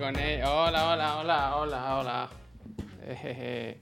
con. Hola, hola, hola, hola, hola. Jejeje.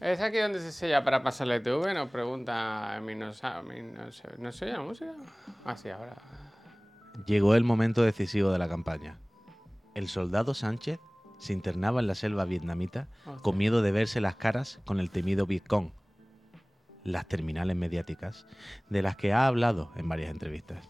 ¿Es aquí donde se sella para pasarle TV? Nos pregunta mi no, mi no, sé, ¿no se oye la música? Ah, sí, ahora. Llegó el momento decisivo de la campaña. El soldado Sánchez se internaba en la selva vietnamita Hostia. con miedo de verse las caras con el temido Bitcoin, las terminales mediáticas, de las que ha hablado en varias entrevistas.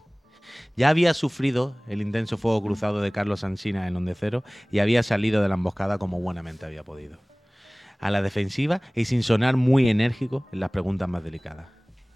Ya había sufrido el intenso fuego cruzado de Carlos Ansina en Onde Cero y había salido de la emboscada como buenamente había podido. A la defensiva y sin sonar muy enérgico en las preguntas más delicadas.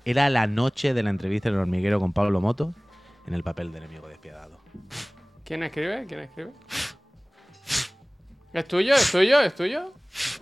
Era la noche de la entrevista en el hormiguero con Pablo Moto en el papel de enemigo despiadado. ¿Quién escribe? ¿Quién escribe? ¿Es tuyo? ¿Es tuyo? ¿Es tuyo?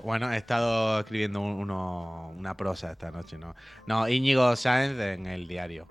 Bueno, he estado escribiendo uno- una prosa esta noche, ¿no? No, Íñigo Sáenz en el diario.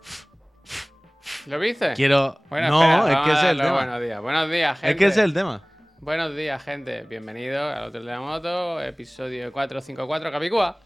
¿Lo viste? Quiero. Bueno, no, espera, es que es el tema. Buenos días, buenos días, gente. Es que es el tema. Buenos días, gente. Bienvenidos al Hotel de la Moto, episodio 454 Capicúa.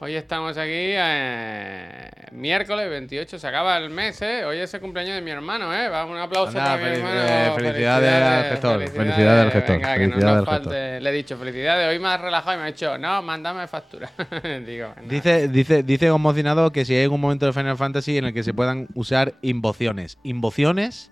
Hoy estamos aquí, eh, miércoles 28, se acaba el mes, ¿eh? Hoy es el cumpleaños de mi hermano, ¿eh? Vamos, un aplauso Anda, para mi hermano. eh, felicidades al gestor, felicidades al gestor, Venga, que felicidades no gestor. falte. Le he dicho felicidades. Hoy me ha relajado y me ha dicho, no, mándame factura. Digo. Dice, dice, dice conmocionado que si hay algún momento de Final Fantasy en el que se puedan usar invociones. Invociones,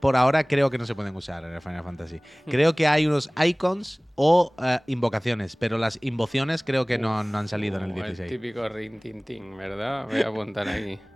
por ahora creo que no se pueden usar en el Final Fantasy. Hmm. Creo que hay unos icons o eh, invocaciones, pero las invociones creo que no, no han salido en el Uh, 16. típico rin tin tin, ¿verdad? Voy a apuntar aquí.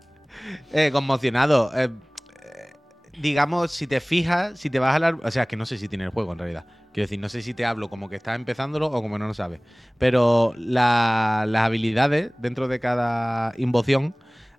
Eh, conmocionado. eh, eh, digamos, si te fijas, si te vas a hablar. O sea, que no sé si tiene el juego en realidad. Quiero decir, no sé si te hablo como que estás empezándolo o como no lo sabes. Pero la- las habilidades dentro de cada invoción,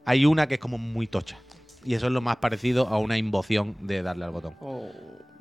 hay una que es como muy tocha. Y eso es lo más parecido a una invoción de darle al botón. Oh,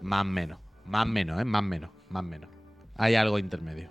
Más menos. Más menos, ¿eh? Más menos. Más menos. Hay algo intermedio.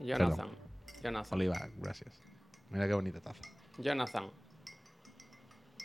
Jonathan. Jonathan. Oliva, gracias. Mira qué bonita taza. Jonathan.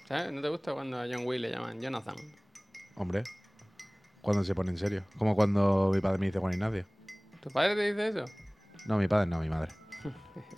¿Sabes? ¿No te gusta cuando a John Will le llaman Jonathan? Hombre. Cuando se pone en serio. Como cuando mi padre me dice Juan Ignacio. ¿Tu padre te dice eso? No, mi padre no, mi madre.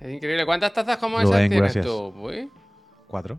Es increíble. ¿Cuántas tazas como esas tienes gracias. tú? Uy. ¿Cuatro?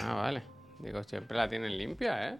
Ah, vale. Digo, siempre la tienen limpia, ¿eh?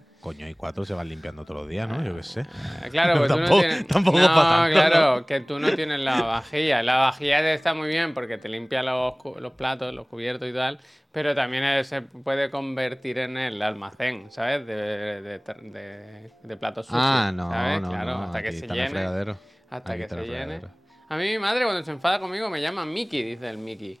Coño, y cuatro se van limpiando todos los días, ¿no? Yo qué sé. Eh, Claro, pues tú Tampoco- no tienes... tampoco no, claro, que tú no tienes la vajilla. La vajilla está muy bien porque te limpia los, los platos, los cubiertos y tal, pero también se puede convertir en el almacén, ¿sabes? De, de, de- de platos sucios, Ah, no, ¿sabes? no, Claro, no, hasta que se llene. fregadero. Hasta Aquí que se llene. A mí mi madre cuando se enfada conmigo me llama Mickey, dice el Mickey.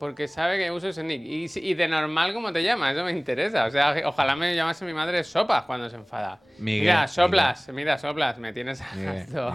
Porque sabe que uso ese nick. Y, de normal, ¿cómo te llama? Eso me interesa. O sea, ojalá me llamase mi madre Sopas cuando se enfada. Miguel, mira, soplas, mira, soplas, me tienes harto.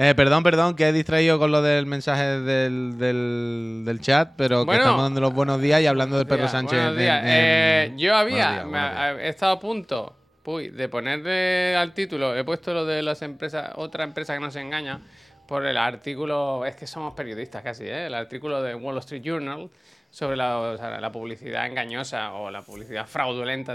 Eh, perdón, perdón, que he distraído con lo del mensaje del, del, del chat, pero Bueno. que estamos dando los buenos días y hablando del perro Días, Sánchez. buenos en- días. en- Eh, yo había, días, me- he estado a punto uy, de ponerle al título, he puesto lo de las empresas, otra empresa que nos engaña, por el artículo, es que somos periodistas casi, ¿eh? el artículo de Wall Street Journal sobre la, o sea, la publicidad engañosa o la publicidad fraudulenta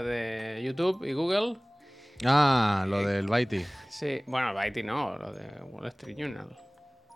de YouTube y Google. Ah, lo del Baiti. Sí, bueno, el Baiti no, lo de Wall Street Journal.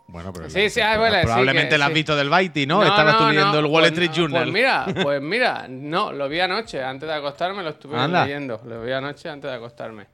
Bueno, pero Sí, sí, ah, vale, sí, probablemente que lo has sí. visto del Baiti, ¿no? Estabas tú leyendo el Wall pues Street no, Journal. Pues mira, pues mira, no, lo vi anoche, antes de acostarme, lo estuve Anda. leyendo. Lo vi anoche antes de acostarme.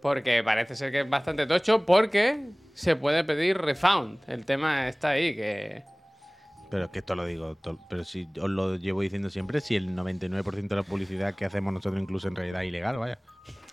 Porque parece ser que es bastante tocho, porque se puede pedir refund. El tema está ahí, que. Pero es que esto lo digo, pero si os lo llevo diciendo siempre, si el 99% de la publicidad que hacemos nosotros incluso en realidad es ilegal, vaya.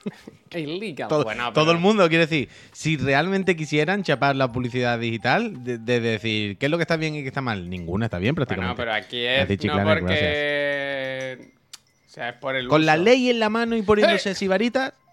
Illegal. Todo, Bueno, todo pero- el mundo quiere decir, si realmente quisieran chapar la publicidad digital, de, de decir qué es lo que está bien y qué está mal, ninguna está bien Bueno, prácticamente. pero aquí es. No porque. O sea, es por el. Con la ley en la mano y poniéndose sibaritas, mm,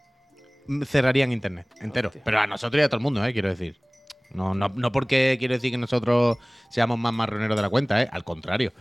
cerrarían internet entero. Hostia. Pero a nosotros y a todo el mundo, eh, quiero decir. No, no, no porque quiero decir que nosotros seamos más marroneros de la cuenta, eh, al contrario.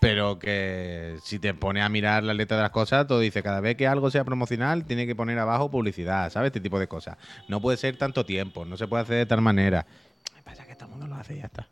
Pero que si te pones a mirar la letra de las cosas, todo dice, cada vez que algo sea promocional, tiene que poner abajo publicidad, ¿sabes? Este tipo de cosas. No puede ser tanto tiempo, no se puede hacer de tal manera. Me pasa que todo el mundo lo hace y ya está.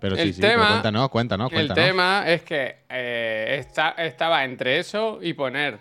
Pero sí, El sí, pero tema- cuéntanos, cuéntanos, El tema es que eh, está, estaba entre eso y poner,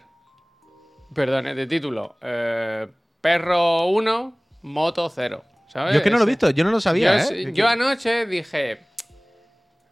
perdón, de título, eh, perro 1, moto 0. ¿sabes? Yo es que no lo he visto, yo no lo sabía, yo, ¿eh? yo anoche dije,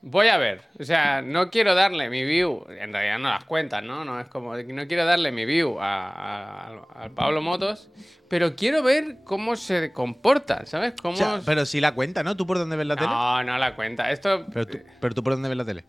Voy a ver. O sea, no quiero darle mi view. En realidad no las cuentas, ¿no? No es como. No quiero darle mi view a, al Pablo Motos. Pero quiero ver cómo se comporta, ¿sabes? Cómo. O sea, pero si la cuenta, ¿no? ¿Tú por dónde ves la tele? no, no la cuenta. Esto. Pero tú, pero tú por dónde ves la tele.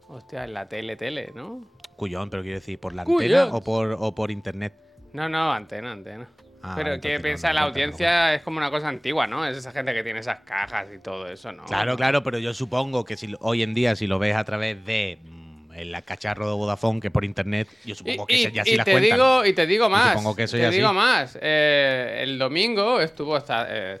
Hostia, en la tele, tele, ¿no? Cuyón, pero quiero decir, ¿por la Cuyón. antena o por, o por internet? No, no, antena, antena. Ah, pero que piensa, no la no audiencia es como una cosa antigua, ¿no? Es esa gente que tiene esas cajas y todo eso, ¿no? Claro, claro, pero yo supongo que si hoy en día, si lo ves a través de mm, el cacharro de Vodafone, que por internet, yo Y, supongo que y- ya y sí las te cuentan. digo, y te digo más. supongo que eso te ya digo sí. más. eh, el domingo estuvo hasta, eh,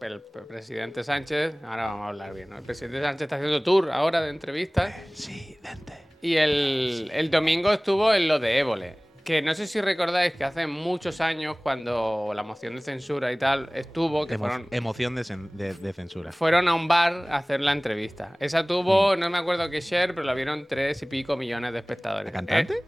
el presidente Sánchez. Ahora vamos a hablar bien, ¿no? El presidente Sánchez está haciendo tour ahora de entrevistas. Sí, Dante. Y el, el domingo estuvo en lo de Évole. Que no sé si recordáis que hace muchos años, cuando la moción de censura y tal estuvo, que Emo- fueron, Emoción de, de- de censura. fueron a un bar a hacer la entrevista. Esa tuvo, Mm. no me acuerdo qué share, pero la vieron tres y pico millones de espectadores. ¿La cantante? Eh,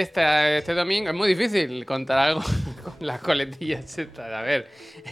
esta- este domingo, es muy difícil contar algo con las coletillas estas. A ver,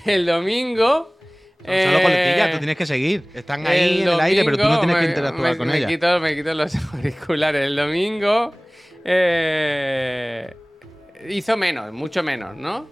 el domingo. Son solo eh, tú tienes que seguir. Están ahí en el aire, pero tú no tienes que interactuar me- con me ellas. Quito, me quito los auriculares. El domingo eh, hizo menos, mucho menos, ¿no?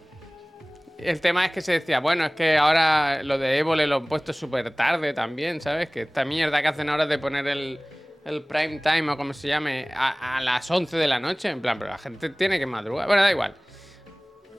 El tema es que se decía, bueno, es que ahora lo de Évole lo han puesto súper tarde también, ¿sabes? Que esta mierda que hacen ahora de poner el, el prime time o como se llame a, a las 11 de la noche, en plan, pero la gente tiene que madrugar. Bueno, da igual.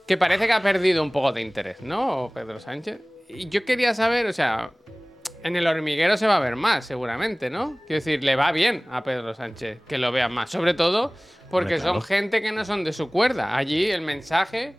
Que parece que ha perdido un poco de interés, ¿no? Pedro Sánchez. Y yo quería saber, o sea, en el hormiguero se va a ver más, seguramente, ¿no? Quiero decir, le va bien a Pedro Sánchez que lo vean más. Sobre todo porque claro. son gente que no son de su cuerda. Allí el mensaje.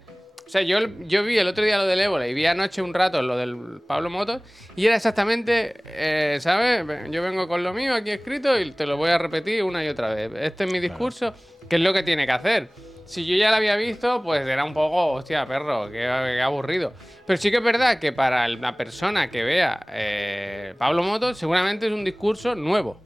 O sea, yo, yo vi el otro día lo del ébola y vi anoche un rato lo del Pablo Motos y era exactamente, eh, ¿sabes? Yo vengo con lo mío aquí escrito y te lo voy a repetir una y otra vez. Este es mi discurso, que es lo que tiene que hacer. Si yo ya lo había visto, pues era un poco, hostia, perro, qué, qué aburrido. Pero sí que es verdad que para la persona que vea eh, Pablo Motos, seguramente es un discurso nuevo.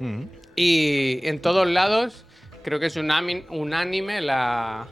Mm. Y en todos lados creo que es unánime la,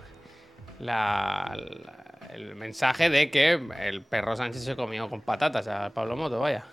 la- la- el mensaje de que el perro Sánchez se comió con patatas a Pablo Moto, vaya.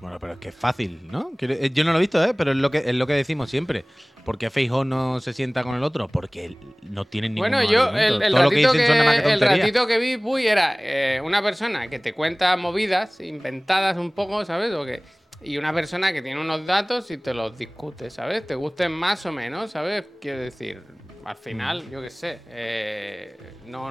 Bueno, pero es que es fácil, ¿no? Eh, Yo no lo he visto, ¿eh? Pero es lo que, es lo que decimos siempre. ¿Por qué Feijóo no se sienta con el otro? Porque no tiene ningún Bueno, yo el, que, que ratito que vi, Puy, era eh, una persona que te cuenta movidas inventadas un poco, ¿sabes? O que, y una persona que tiene unos datos y te los discute, ¿sabes? Te gusten más o menos, ¿sabes? Quiero decir, al final, Mm. yo qué sé, eh, no,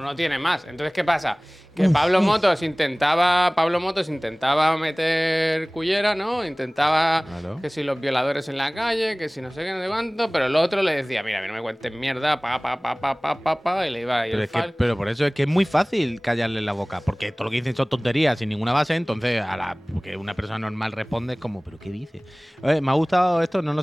no tiene más. Entonces, ¿qué pasa? Que Pablo Motos intentaba, Pablo Motos intentaba meter cullera, ¿no? Intentaba Claro. que si los violadores en la calle, que si no sé qué, no sé cuánto, pero el otro le decía, mira, a mí no me cuentes mierda, pa, pa, pa, pa, pa, pa, pa, y le iba a ir Pero, es que- pero por eso es que es muy fácil callarle la boca. Porque todo lo que dicen son tonterías sin ninguna base. Entonces, a la porque una persona normal responde es como, ¿pero qué dice? Oye, me ha gustado esto, no lo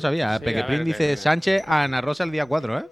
sabía. Sí, dice que- Sánchez a Ana Rosa el día 4, ¿eh?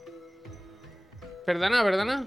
Perdona, perdona.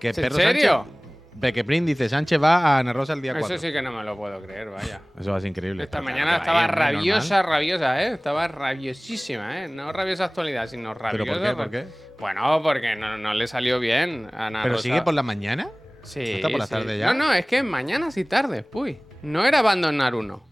Que ¿En Perro serio? Sánchez- Peque Prin dice Sánchez va a Ana Rosa el día 4. Eso sí que no me lo puedo creer, vaya. Eso va a ser increíble. Esta mañana estaba rabiosa, rabiosa, ¿eh? Estaba rabiosísima, ¿eh? No rabiosa actualidad, sino rabiosa. ¿Pero por qué? ¿Por qué? Bueno, porque no, no le salió bien a Ana ¿Pero Rosa. sigue por la mañana? Sí, ¿No está por la sí. tarde ya? No, no, es que mañanas y tardes, puy. No era abandonar uno.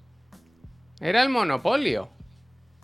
Era el monopolio.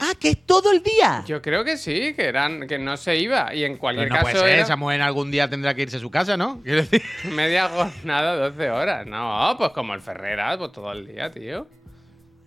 Ah, que es todo el día. Yo creo que sí, que eran, que no se iba. Y en Pero cualquier no caso puede ser, era esa mujer algún día tendrá que irse a su casa, ¿no? Quiero decir. media jornada, 12 horas. No, pues como el Ferreras, pues todo el día, tío.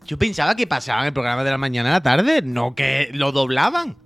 Yo pensaba que pasaban el programa de la mañana a la tarde, no que lo doblaban.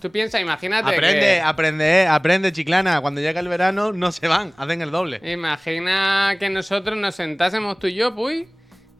Tú piensas, imagínate Aprende, que... aprende, aprende, chiclana. Cuando llega el verano no se van, hacen el doble. Imagina que nosotros nos sentásemos tú y yo, puy,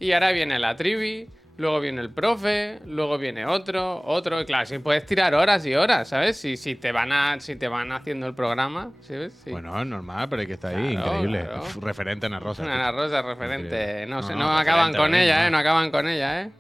y ahora viene la trivi, luego viene el profe, luego viene otro, otro. Y claro, si puedes tirar horas y horas, ¿sabes? Si, si, te, van a, si te van haciendo el programa, ¿sabes? Sí. Bueno, es normal, pero hay que estar ahí, Claro, increíble. claro. Uf, referente a Ana Rosa. Ana Rosa, referente. No, No, sé, no, acaban con ella, ¿eh? No acaban con ella, ¿eh?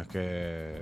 Es que.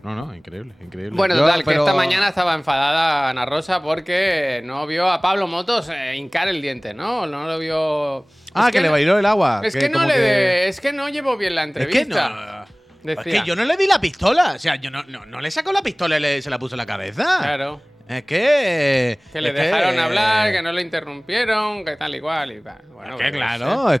No, no, increíble, increíble. Bueno, Yo- total, que esta mañana estaba enfadada Ana Rosa porque no vio a Pablo Motos eh, hincar el diente, ¿no? No lo vio... Ah, que, le bailó el agua. Es que, no le que- es que no llevo bien la Es entrevista. que no. Es que yo no le vi la pistola. O sea, yo no, no, no le sacó la pistola y le- se la puso en la cabeza. Claro. Es que. Que le dejaron hablar, que no le interrumpieron, que tal y cual. Y tal. Bueno, es que claro, es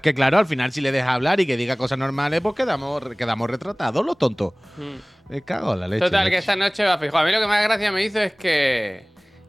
que claro, al final si le deja hablar y que diga cosas normales, pues quedamos, quedamos retratados los tontos. mm. Me cago en la leche. Total, que esta noche va fijo. A mí lo que más gracia me hizo es que,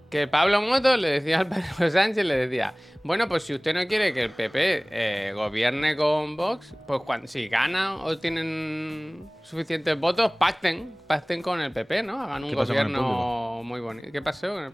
que Pablo Moto le decía al Pedro Sánchez, le decía, bueno, pues si usted no quiere que el PP eh, gobierne con Vox, pues cuando, si ganan o tienen suficientes votos, pacten, pacten con el PP, ¿no? Hagan un ¿Qué pasó con el gobierno muy bonito. ¿Qué pasó?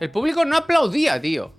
El público no aplaudía, tío.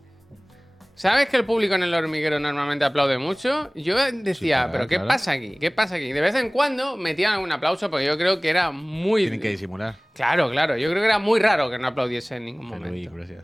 ¿Sabes que el público en el hormiguero normalmente aplaude mucho? Yo decía, claro, pero ¿qué claro. pasa aquí? ¿Qué pasa aquí? De vez en cuando metían algún aplauso porque yo creo que era muy... Tienen que disimular. Claro, claro. Yo creo que era muy raro que no aplaudiese en ningún momento. uy, gracias.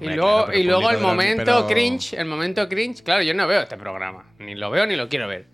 Y luego, claro, y luego el momento pero- cringe, el momento cringe, claro, yo no veo este programa, ni lo veo ni lo quiero ver.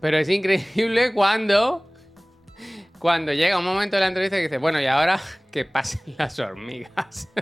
Pero es increíble cuando cuando llega un momento de la entrevista que dice, bueno, y ahora que pasen las hormigas.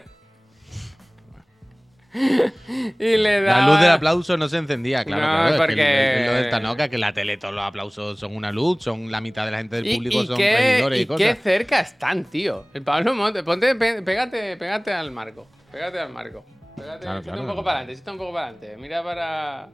y le da La luz del aplauso no se encendía, claro. No, claro, es que porque- es lo del Tanoca, que la tele todos los aplausos son una luz, son la mitad de la gente del Y, público y son qué, regidores y, y cosas. qué cerca están, tío. El Pablo Monte, ponte, pégate, pégate al marco. Pégate al marco. Pégate, Claro, un poco para adelante, un poco para adelante. Mira para.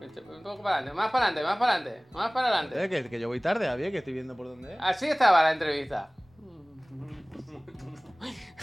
Un poco para adelante, más para adelante, más para adelante, más para adelante. Eh, que, que yo voy tarde, Javier, que estoy viendo por dónde es. Así estaba la entrevista.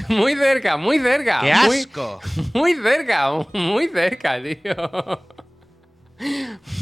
Muy cerca, muy cerca. ¡Qué muy- asco! Muy cerca, muy cerca, tío.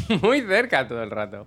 Muy cerca todo el rato.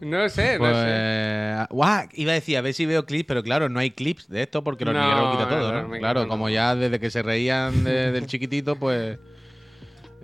No sé, Pues, no sé. guau, iba a decir, a ver si veo clips, pero claro, no hay clips de esto porque el No, lo quita todo, ¿no? Claro, como ya desde que se reían de- del chiquitito, pues.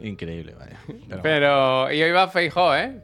Increíble, vaya. Pero, Pero, y hoy va Feijó, ¿eh?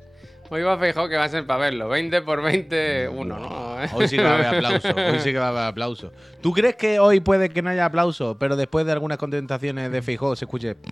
Hoy va Feijó que va a ser para verlo. 20 por 20, uno, ¿no? Hoy sí que va a haber aplauso. Hoy sí que va a haber aplauso. ¿Tú crees que hoy puede que no haya aplauso, pero después de algunas contestaciones de Feijó se escuche?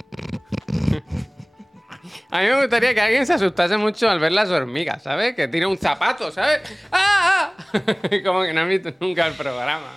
A mí me gustaría que alguien se asustase mucho al ver las hormigas, ¿sabes? Que tire un zapato, ¿sabes? ¡Ah! ah! Como que no han visto nunca el programa.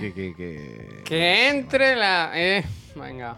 Que, que, que... Que entre la. Eh, venga.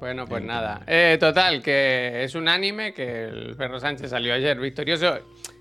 Bueno, pues nada. Eh, total, que es un anime que el Perro Sánchez salió ayer victorioso.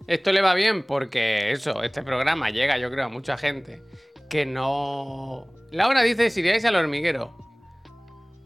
Esto le va bien porque eso, este programa llega, yo creo, a mucha gente que no. Laura dice: si iríais al hormiguero.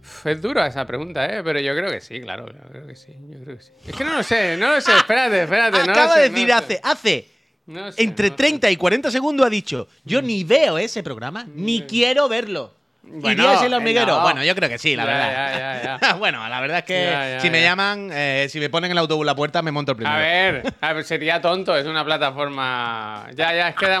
Uf, Es duro esa pregunta, ¿eh? Pero yo creo que sí, claro, yo creo que sí, yo creo que sí. Es que no lo sé, no lo sé, espérate, espérate. no lo Acaba sé, de no decir hace, hace No lo sé, entre no lo sé. 30 y 40 segundos ha dicho, yo ni veo ese programa, ni quiero verlo. Bueno, ¿Iríais al eh, hormiguero? no. Bueno, yo creo que sí, la Ya, verdad. ya, ya, bueno, la verdad es que si me llaman, eh, si me ponen el autobús a la puerta, me monto el primero. A ver, a ver, sería tonto, es una plataforma. Ya, ya, es que da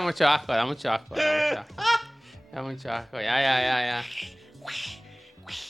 mucho asco, da mucho asco. Da mucho asco, da mucho asco. ya, ya, ya, ya.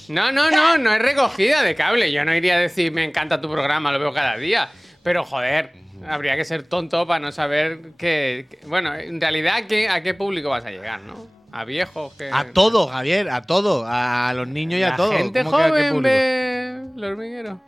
No, no, no, no es recogida de cable. Yo no iría a decir, me encanta tu programa, lo veo cada día. Pero joder, habría que ser tonto para no saber que. que- bueno, en realidad, ¿a qué, ¿a qué público vas a llegar, no? ¿A viejos? Que... A todo, Javier, a todo. A los niños y a La todo. gente ¿Cómo que a qué joven ve el hormiguero.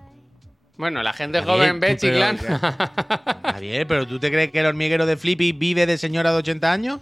Bueno, la gente Javier, joven ve Chiclán. Javier, pero ¿tú te crees que el hormiguero de Flippy vive de señora de 80 años?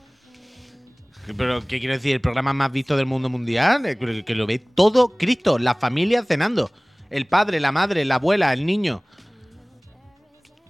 ¿Pero qué quiero decir? ¿El programa más visto del mundo mundial? Eh, que lo ve todo Cristo, la familia cenando. El padre, la madre, la abuela, el niño.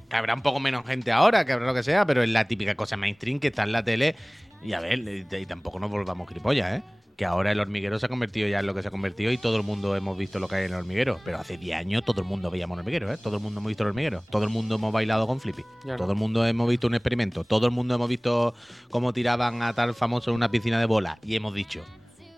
Que habrá un poco menos gente ahora, que habrá lo que sea, pero es la típica cosa mainstream que está en la tele. Y a ver, y, tampoco nos volvamos gripollas, ¿eh? Que ahora el hormiguero se ha convertido ya en lo que se ha convertido y todo el mundo hemos visto lo que hay en el hormiguero. Pero hace 10 años todo el mundo veíamos el hormiguero, ¿eh? Todo el mundo hemos visto el hormiguero. Todo el mundo hemos bailado con Flippy. No. Todo el mundo hemos visto un experimento. Todo el mundo hemos visto cómo tiraban a tal famoso en una piscina de bola. Y hemos dicho,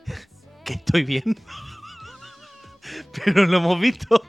¿qué estoy viendo? Pero lo hemos visto.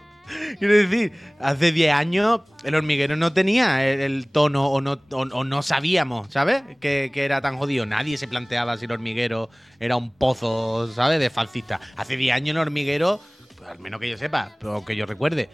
Quiero decir, hace 10 años el hormiguero no tenía el, tono o no, o no sabíamos, ¿sabes? Que, que era tan jodido. Nadie se planteaba si el hormiguero era un pozo, ¿sabes? De falsista. Hace 10 años el hormiguero, pues, al menos que yo sepa, o que yo recuerde,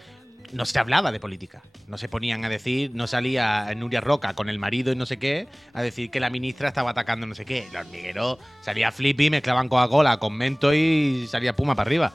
no se hablaba de política. No se ponían a decir, no salía Nuria Roca con el marido y no sé qué, a decir que la ministra estaba atacando no sé qué. El hormiguero salía flippy, mezclaban Coca-Cola con mento y salía puma para arriba.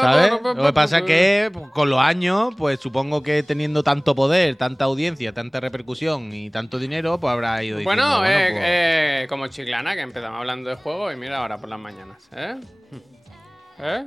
¿Sabes? Lo que pa, pasa pa. es que pues, con los años, pues supongo que teniendo tanto poder, tanta audiencia, tanta repercusión y tanto dinero, pues habrá ido diciendo, Bueno, eh, pues, eh, como Chiclana, que empezamos hablando de juego y mira ahora por las mañanas, ¿eh? ¿Eh?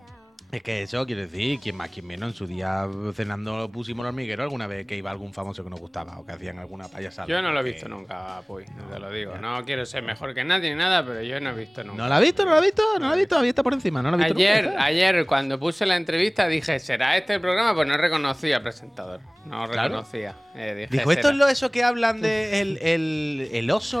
Es que eso quiero decir, quien más, quien menos, en su día cenando pusimos el hormiguero alguna vez que iba algún famoso que nos gustaba o que hacían alguna payasada. Yo no lo he Que- visto nunca, pues, te lo digo. No quiero ser mejor que nadie ni nada, pero yo no he visto nunca. ¿No la has visto? ¿No la has visto? ¿No la has visto? Había está por encima, ¿no la has visto? Ayer, nunca? ayer, cuando puse la entrevista, dije, ¿será este el programa? Pues no reconocía al presentador. No Claro. reconocía. Eh, dije, Dijo, esto "Será". es lo eso que hablan de el, el, el oso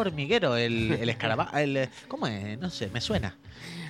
hormiguero, el, el escarabajo, el... ¿Cómo es? No sé, me suena.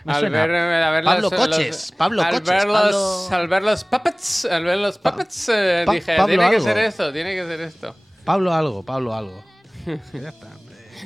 Me Al suena. ver, al ver Pablo los- Coches, los- Pablo al Coches, Ver los, Pablo- Al ver los puppets, al ver los puppets, eh, Pa- dije, Pablo tiene que algo. ser esto, tiene que ser esto. Pablo algo, Pablo algo. ya está.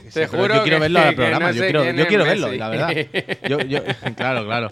Que sí, Te juro yo quiero que- verlo al que programa, no yo quiero, yo verlo, la verdad. Yo, yo, claro, claro.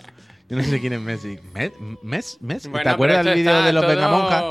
Yo no sé quién es Messi. ¿Mes? ¿Mes? ¿Mes? Bueno, ¿Te acuerdas del vídeo de los todo- Vengamonjas?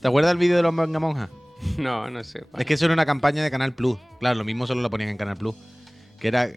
¿Te acuerdas del vídeo de los Vengamonjas? No, no sé. cuál. Es que eso era una campaña de Canal Plus. Claro, lo mismo solo lo ponían en Canal Plus. Que era.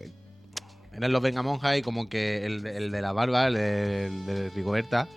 Eran los Vengamonjas y como que el, de- el de la barba, el de, el de Rigoberta,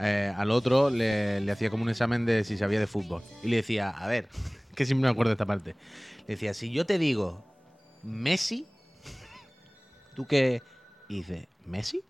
eh, al otro le, le hacía como un examen de si sabía de fútbol. Y le decía, a ver, que siempre me acuerdo de esta parte. Le decía, si yo te digo Messi, ¿tú qué? Y dice, ¿Messi?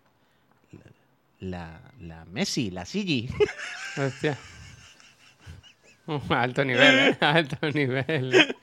La, la Messi, la Sigi. Hostia. Alto nivel, ¿eh? Alto nivel.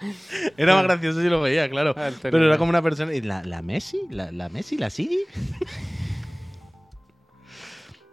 Era más gracioso si lo veía, claro. Alto Pero era como una persona. ¿y ¿La, la Messi? ¿La, la Messi? ¿La Sigi?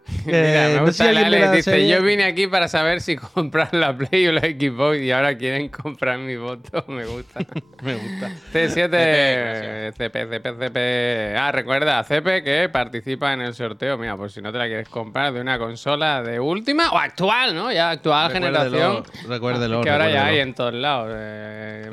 Mira, Eh, me no sé gusta si la dice, serie. yo vine aquí para saber si comprar la Play o la Xbox y ahora quieren comprar mi voto. Me gusta. Me gusta. T7, CP, CP, CP. Ah, recuerda, CP que participa en el sorteo. Mira, por si no te la quieres comprar de una consola de última o actual, ¿no? Ya actual Recuérdelo, generación. recuérdelo, Que ahora ya hay en todos lados. Eh,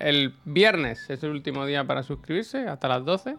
el viernes es el último día para suscribirse, hasta las 12.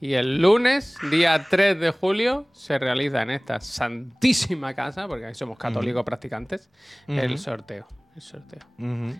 Y el lunes, día 3 de julio, se realiza en esta santísima casa, porque ahí somos católicos practicantes, el sorteo. El sorteo.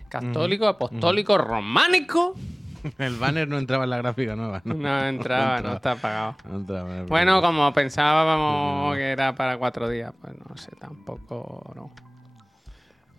Católico, apostólico, románico. El banner no entraba en la gráfica nueva. No, No entraba, no está pagado. No entraba, no Bueno, como pensábamos que era para cuatro días, pues no sé, tampoco no.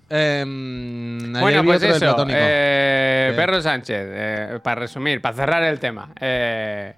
Em, Bueno, pues eso. Eh. Perro Sánchez, eh, para resumir, para cerrar el tema. eh,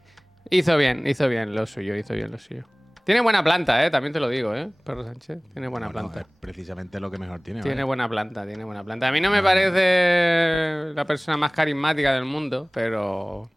hizo bien, hizo bien lo suyo, hizo bien lo suyo. Tiene buena planta, eh, también te lo digo, eh. Perro Sánchez, tiene buena Bueno, planta. es precisamente lo que mejor tiene. Tiene buena planta, tiene buena planta. A mí no me parece la persona más carismática del mundo, pero.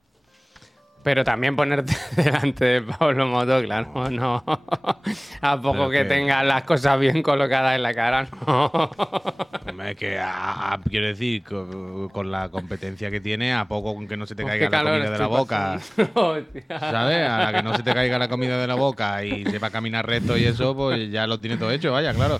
Pero también ponerte delante de Pablo Moto, claro, no. A poco que que- tenga las cosas bien colocadas en la cara, no. Es que, a- a- quiero decir, co- con, la competencia que tiene, a poco con que no se te caiga la comida de la boca. pasando. ¿Sabes? A la que no se te caiga la comida de la boca y sepa caminar recto y eso, pues ya lo tiene todo hecho, vaya, claro.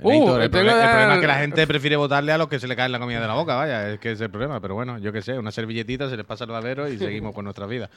Uh, el, problema es que la gente prefiere votarle a los que se le cae la comida de la boca, vaya, es que es el problema. Pero bueno, yo qué sé, una servilletita, se les pasa el babero y seguimos con nuestra vida.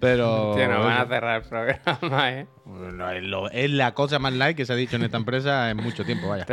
Pero. Hostia, nos van a cerrar el programa, eh. Bueno, es, lo- es la cosa más like que se ha dicho en esta empresa en mucho tiempo, vaya.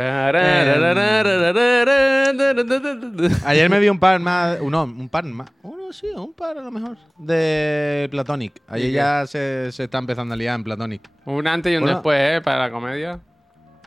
Ayer me vi un par más, uno, un par más, uno sí, un par a lo mejor, de Platonic. ¿Y Ayer ya se, se está empezando a liar en Platonic. Un antes y un Bueno. después, eh, para la comedia.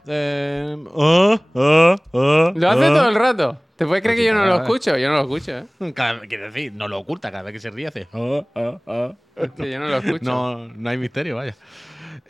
Eh, ah, ah, ah, Lo hace ah. todo el rato. ¿Te puedes creer que yo no lo escucho? Yo no lo escucho, eh. Cada vez- quiero decir, no lo oculta, cada vez que se ríe hace. ah, ah, ah. Yo no lo escucho. No, no hay misterio, vaya.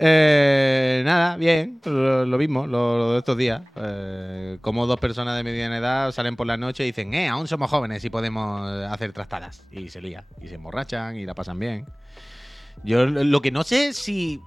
Eh, nada, bien, lo, lo mismo, lo, lo de estos días. Eh, como dos personas de mediana edad salen por la noche y dicen, eh, aún somos jóvenes y podemos hacer trastadas. Y se lía, y se emborrachan y la pasan bien. Yo lo que no sé si.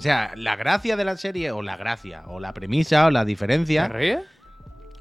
O sea, la gracia de la serie, o la gracia, o la premisa, o la ¿Te diferencia, ríes?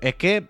es que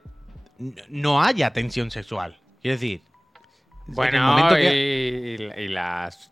no haya tensión sexual. Quiero decir. en el Bueno, momento y, que- y las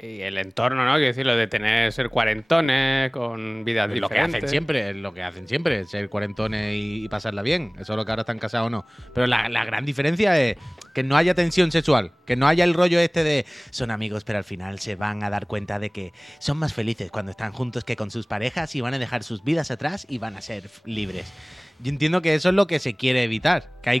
y el entorno, ¿no? Quiero decir, lo de tener ser cuarentones con vidas Es lo que diferentes. hacen siempre, es lo que hacen siempre, ser cuarentones y, y pasarla bien. Eso es lo que ahora están casados o no. Pero la, la gran diferencia es que no haya tensión sexual, que no haya el rollo este de son amigos, pero al final se van a dar cuenta de que son más felices cuando están juntos que con sus parejas y van a dejar sus vidas atrás y van a ser libres. Yo entiendo que eso es lo que se quiere evitar, que hay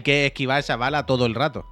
que esquivar esa bala todo el rato.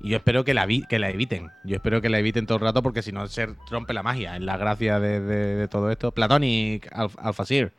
Y yo espero que la, eviten. Yo espero que la eviten todo el rato porque si no se rompe la magia. Es la gracia de, todo esto. Platonic, Alf- Alphasir.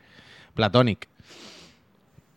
Platonic.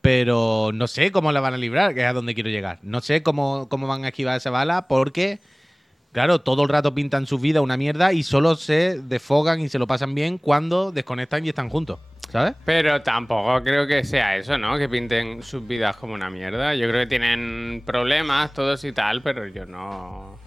Pero no sé cómo la van a librar, que es a donde quiero llegar. No sé cómo, cómo van a esquivar esa bala porque, claro, todo el rato pintan su vida una mierda y solo se desfogan y se lo pasan bien cuando desconectan y están juntos, ¿sabes? Pero tampoco creo que sea eso, ¿no? Que pinten sus vidas como una mierda. Yo creo que tienen problemas todos y tal, pero yo no...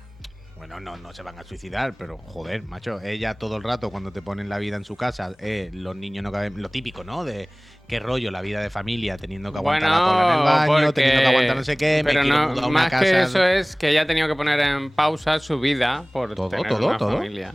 Bueno, no, no se van a suicidar, pero joder, macho, ella todo el rato cuando te ponen la vida en su casa, eh, los niños no caben, lo típico, ¿no? De qué rollo la vida de familia, teniendo que aguantar la cola en el baño, porque- teniendo que aguantar no sé qué, me Pero quiero no, mudar una más casa. que eso es que ella ha tenido que poner en pausa su vida por Todo, tener todo, una todo. familia.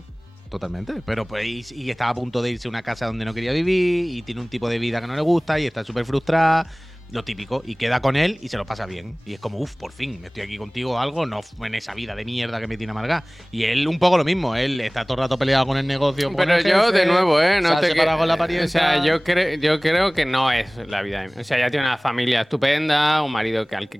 Totalmente. Pero pues y, y estaba a punto de irse a una casa donde no quería vivir y tiene un tipo de vida que no le gusta y está súper frustrada. Lo típico. Y queda con él y se lo pasa bien. Y es como, uff, por fin, me estoy aquí contigo o algo, no en esa vida de mierda que me tiene amargada. Y él un poco lo mismo. Él está todo el rato peleado con el negocio. Pero el yo, jefe, de nuevo, ¿eh? No te que- con la O parienta. sea, yo, cre- yo creo que no es la vida. de- O sea, ella tiene una familia estupenda, un marido que al que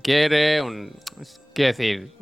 quiere, un... Quiero decir,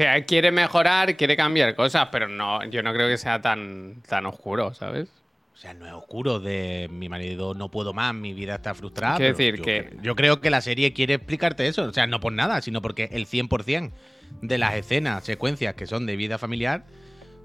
que quiere mejorar, quiere cambiar cosas, pero no, yo no creo que sea tan, tan oscuro, ¿sabes? O sea, no es oscuro de mi marido no puedo más, mi vida está frustrada. Quiero decir yo, que- yo creo que la serie quiere explicarte eso. O sea, no por nada, sino porque el 100% de las escenas, secuencias que son de vida familiar,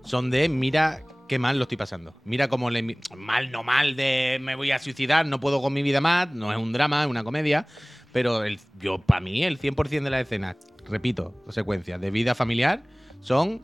son de mira qué mal lo estoy pasando. Mira cómo le... Mal, no mal de me voy a suicidar, no puedo con mi vida más. No es un drama, es una comedia. Pero el, yo, para mí, el 100% de las escenas, repito, secuencias de vida familiar, son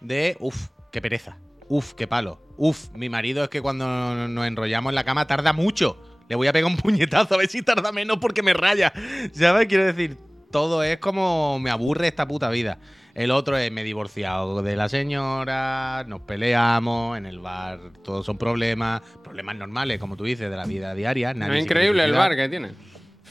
de, uff, qué pereza, uff, qué palo, uff, mi marido es que cuando nos enrollamos en la cama tarda mucho. Le voy a pegar un puñetazo a ver si tarda menos porque me raya. ¿Sabes? Quiero decir, todo es como me aburre esta puta vida. El otro es me he divorciado de la señora, nos peleamos, en el bar todos son problemas, problemas normales, como tú dices, de la vida diaria. No es increíble el bar que tiene.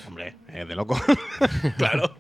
Hombre, es de loco. claro.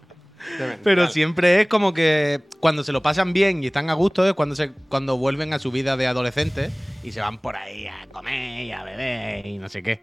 Pero siempre es como que cuando se lo pasan bien y están a gusto es cuando se cuando vuelven a su vida de adolescente y se van por ahí a comer y a beber y no sé qué.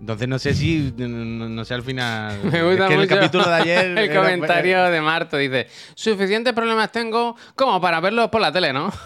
Entonces no sé si no, no sé al final. Me gusta es que mucho el capítulo de ayer el era- comentario de Marto. Dice, suficientes problemas tengo como para verlos por la tele, ¿no?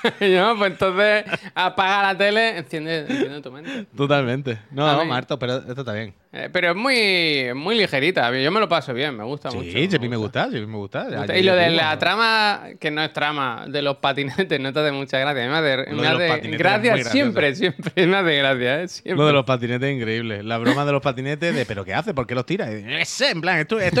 Yo, pues entonces apaga la tele, enciende, enciende tu mente. Totalmente. No, no, Marto, pero esto está bien. Eh, pero es muy, muy ligerita. Yo me lo paso bien, me gusta Sí, mucho. sí, a mí me gusta, a mí me gusta. Y lo de la trama, que no es trama, de los patinetes, no te hace mucha gracia. Me hace, me hace gracia siempre, siempre. Me hace gracia, ¿eh? Siempre. Lo de los patinetes es increíble. La broma de los patinetes de ¿pero qué hace? ¿Por qué los tira? Y, "Eh, sé, en plan, esto, esto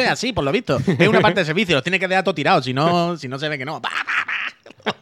es así, por lo visto. Es una parte de servicio, los tiene que dejar todo tirado, si no, si no se ve que no. ¡Pa, pa, pa!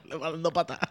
Le va dando patas.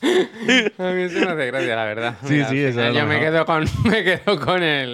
A mí eso me hace gracia, la verdad. Sí, Mira, sí, eso es Yo me quedo con, me quedo con el,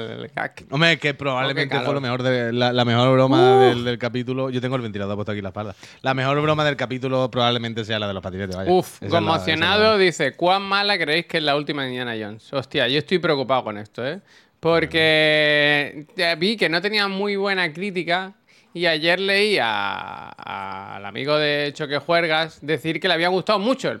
el hack. Hombre, que probablemente fue lo mejor de, la, la mejor broma del, del capítulo. Yo tengo el ventilador puesto aquí en la espalda. La mejor broma del capítulo probablemente sea la de los patinetes, vaya. Uf, Esa es la- conmocionado es dice, ¿cuán mala creéis que es la última de Indiana Jones? Hostia, yo estoy preocupado con esto, ¿eh? Porque ya vi que no tenía muy buena crítica y ayer leí a- a- al amigo de Choque Juergas decir que le había gustado mucho el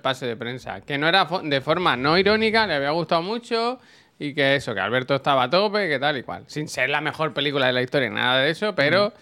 pase de prensa, que no era de forma no irónica, le había gustado mucho y que eso, que Alberto estaba a tope, que tal y cual. Sin ser la mejor película de la historia, nada de eso, pero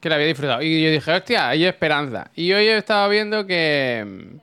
que la había disfrutado. Y yo dije, hostia, hay esperanza. Y hoy he estado viendo que...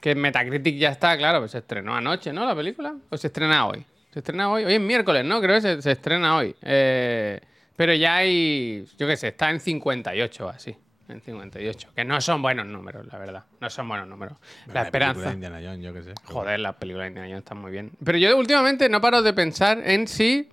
Que Metacritic ya está, claro, pues se estrenó anoche, ¿no? La película. ¿O se estrena hoy? Se estrena hoy. Hoy es miércoles, ¿no? Creo que se, se estrena hoy. Eh, pero ya hay. Yo qué sé, está en 58 o así. En 58. Que no son buenos números, la verdad. No son buenos números. una La película esperanza. de Indiana Jones, yo qué sé. Joder, las películas de Indiana Jones están muy bien. Pero yo últimamente no paro de pensar en si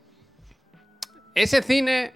ese cine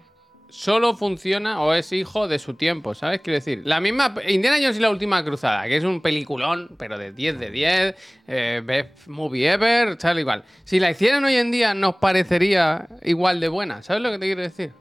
solo funciona o es hijo de su tiempo, ¿sabes? Quiero decir, la misma Indiana Jones y la última cruzada, que es un peliculón, pero de 10 de 10, eh, best movie ever, tal igual. Si la hicieran hoy en día, nos parecería igual de buena, ¿sabes lo que te quiero decir?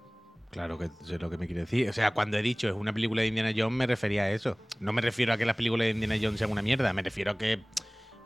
Claro que sé lo que me quiere decir. O sea, cuando he dicho es una película de Indiana Jones, me refería a eso. No me refiero a que las películas de Indiana Jones sean una mierda, me refiero a que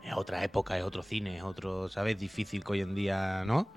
es otra época, es otro cine, es otro, ¿sabes? Difícil que hoy en día, ¿no?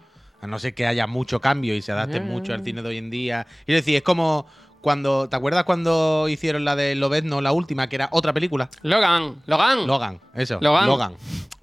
A no ser que haya mucho cambio y se adapte ya, mucho al cine de hoy en día. Es decir, es como cuando. ¿Te acuerdas cuando hicieron la de Lobezno, la última, que era otra película? Logan, Logan. Logan, eso. Logan.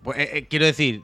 Pues, eh, eh, quiero decir,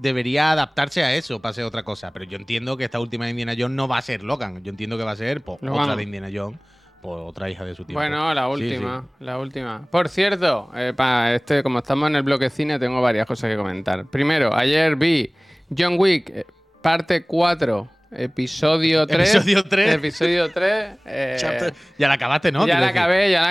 debería adaptarse a eso para ser otra cosa. Pero yo entiendo que esta última de Indiana Jones no va a ser Logan. Yo entiendo que va a ser pues, otra de Indiana Jones, por otra hija de su tiempo. Bueno, la Sí, última, la última. Por cierto, eh, pa, este, como estamos en el bloque cine, tengo varias cosas que comentar. Primero, ayer vi John Wick, eh, parte 4, episodio 3. Episodio tres. Episodio 3. eh, Ya la acabaste, ¿no? ya la acabé, ya la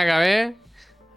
acabé.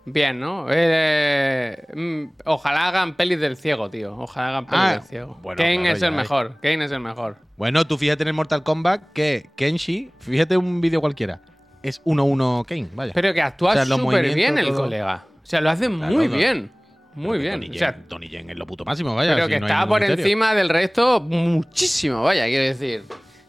Bien, ¿no? Eh, mm, ojalá hagan pelis del ciego, tío. Ojalá hagan pelis Ah, del ciego. bueno, Kane claro, es el mejor. Kane es el mejor. Bueno, tú fíjate en el Mortal Kombat que Kenshi, fíjate un vídeo cualquiera, es 1-1 Kane, vaya. Pero que actúa O sea, los súper bien el todo. colega. O sea, lo hace Claro, muy bien. Muy bien. Donnie O sea, Yen- Donnie Yen es lo puto máximo, vaya. pero si que no está por misterio. encima del resto muchísimo, vaya, quiero decir.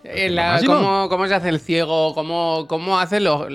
Eh, la- cómo, cómo se hace el ciego, cómo, cómo hace los...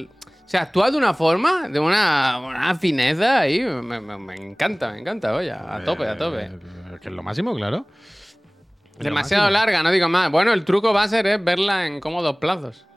O sea, actúa de una forma, de una, una fineza ahí. Me, me- me encanta, me encanta, vaya. A tope, a tope. Eh, que es lo máximo, claro. Es Demasiado máximo. larga, no digo más. Bueno, el truco va a ser es verla en cómodos plazos.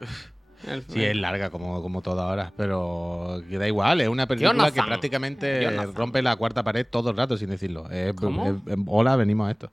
El- Sí, es larga como, como toda ahora, pero da igual, es una película que prácticamente rompe la cuarta pared todo el rato sin decirlo. Es- es- es- hola, venimos a esto.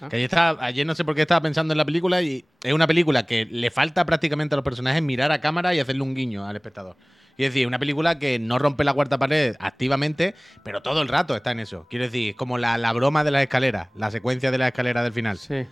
Ah. Que ayer, estaba- ayer no sé por qué estaba pensando en la película y es una película que le falta prácticamente a los personajes mirar a cámara y hacerle un guiño al espectador. Y es decir, una película que no rompe la cuarta pared activamente, pero todo el rato está en eso. Quiero decir, es como la, la broma de las escaleras, la secuencia de las escaleras del final. Sí. Eh,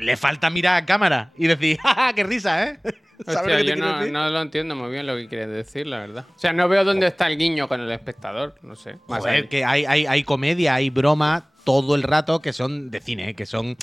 le falta mirar a cámara y decir, ¡ja, qué risa, eh! ¿Sabes Hostia, lo que te yo no, decir? no lo entiendo muy bien lo que quieres decir, la verdad. O sea, no veo dónde está el guiño con el espectador, no sé. Más Joder, que hay, hay, hay comedia, hay broma todo el rato que son de cine, ¿eh? que son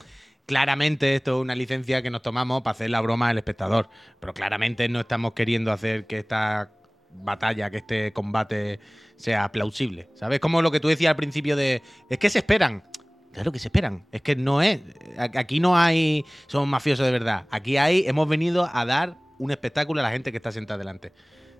claramente esto es una licencia que nos tomamos para hacer la broma al espectador. Pero claramente no estamos queriendo hacer que esta batalla, que este combate sea plausible. ¿Sabes? Como lo que tú decías al principio de. Es que se esperan. Claro que se esperan. Es que no es. Aquí no hay. Somos mafiosos de verdad. Aquí hay. Hemos venido a dar un espectáculo a la gente que está sentada delante.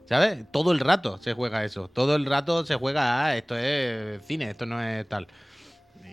¿Sabes? Todo el rato se juega eso. Todo el rato se juega, ah, esto es cine, esto no es tal.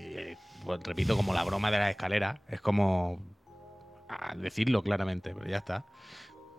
Eh, pues, repito, como la broma de la escalera. Es como decirlo claramente, pero ya está.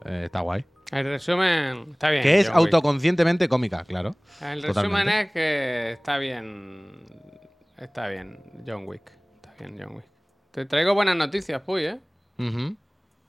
Eh, está guay. El resumen está bien. Que es autoconscientemente cómica, claro. El totalmente. resumen es que está bien. Está bien, John Wick. Está bien, John Wick. Te traigo buenas noticias, Puy, ¿eh? Ujú.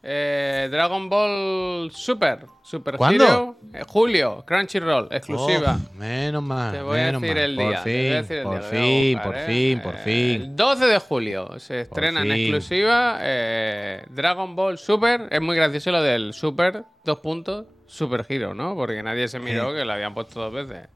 Eh, Dragon Ball Super. Super ¿Cuándo? Hero. eh, julio, Crunchyroll, exclusiva. Oh, menos mal. Te voy a menos decir mal. el Por día. te voy a fin, decir el por día, fin, por ¿eh? fin, por fin. El 12 de julio se estrena en fin. exclusiva eh, Dragon Ball Super. Es muy gracioso lo del Super, dos puntos, Super Hero, ¿no? Porque nadie se miró que lo habían puesto dos veces.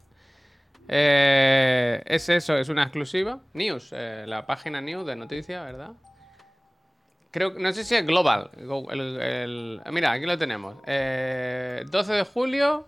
Es eso, es una exclusiva. News, la página News de noticias, ¿verdad? Creo, no sé si es global. Go- el- el- mira, aquí lo tenemos. Eh, 12 de julio.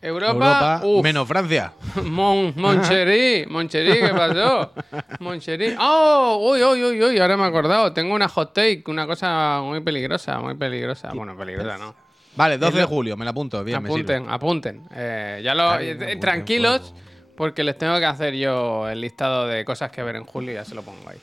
Europa. Europa, menos Francia. Mon, Moncherí, Moncherí, ¿qué pasó? Moncherí. ¡Oh! Uy, uy, uy, uy, ahora me he acordado. Tengo una hot take, una cosa muy peligrosa, muy peligrosa. Bueno, peligrosa, ¿no? Vale, 12 de julio, me la apunto. Bien, me apunten, apunten. Eh, ya lo, Ay, eh, tranquilos, porque les tengo que hacer yo el listado de cosas que ver en julio y ya se lo pongo ahí.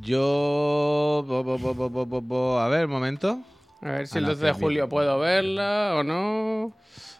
Yo. bo- bo- bo- A ver, un momento. A ver si A el la 12 de julio puedo verla o no.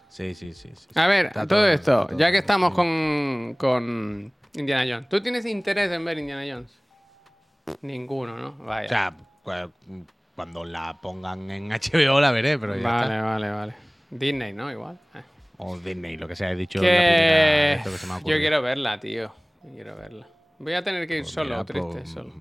Sí, sí, sí. sí. A ver, Está todo, todo- esto, todo ya que estamos con, con Indiana Jones. ¿Tú tienes interés en ver Indiana Jones? Ninguno, ¿no? Vaya. O sea, cu- cuando la pongan en HBO la veré, pero ya vale, está. vale, vale. Disney, ¿no? Igual. Eh. O Disney, lo que sea, he dicho. en la Que que se me ha yo quiero verla, tío. Quiero verla. Voy a tener que ir Pues solo, mira, triste, pues, solo.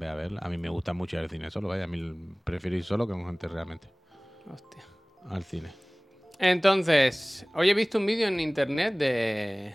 Ve a verla. A mí me gusta mucho ir al cine solo, vaya. A mí prefiero ir solo que con gente realmente. Hostia. Al cine. Entonces, hoy he visto un vídeo en internet de,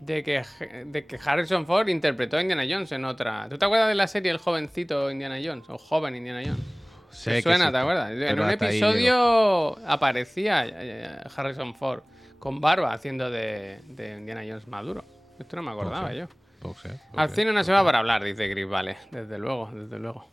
de, que, de que Harrison Ford interpretó a Indiana Jones en otra. ¿Tú te acuerdas de la serie El jovencito Indiana Jones? O joven Indiana Jones. Sé ¿Te que suena, sí, te acuerdas? En un episodio aparecía eh, Harrison Ford con barba haciendo de, de Indiana Jones maduro. Esto no me acordaba sé. yo. Puede Al cine no se va para hablar, dice Chris, vale. Desde luego, desde luego.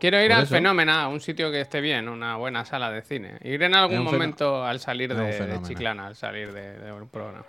Quiero ir Por al eso. Fenómeno, a un sitio que esté bien, una buena sala de cine. Ir en algún momento al salir de, de. Chiclana, al salir de, de un programa.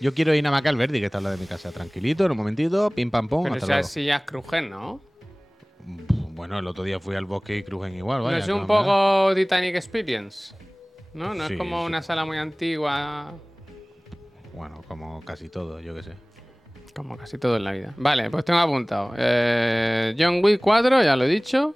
Yo quiero ir a Macalverdi, que está al lado de mi casa. Tranquilito, en un momentito, pim pam pum, Pero hasta esas luego. sillas crujen, ¿no? Bueno, el otro día fui al bosque y crujen igual, No vaya. es ¿qué un poco Titanic Experience. ¿No? No Sí, es como sí. una sala muy antigua. Bueno, como casi todo, yo qué sé. Como casi todo en la vida. Vale, pues tengo apuntado. Eh, John Wick 4, ya lo he dicho.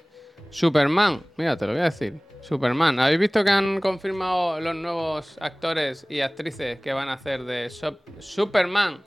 Superman, mira, te lo voy a decir. Superman, ¿habéis visto que han confirmado los nuevos actores y actrices que van a hacer de Sup- Superman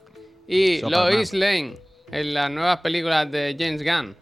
y Superman. Lois Lane en las nuevas películas de James Gunn?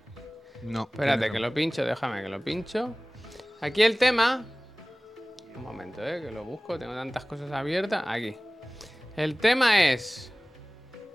No. Espérate, que lo pincho, déjame que lo pincho. Aquí el tema. Un momento, eh, que lo busco, tengo tantas cosas abiertas. Aquí. El tema es.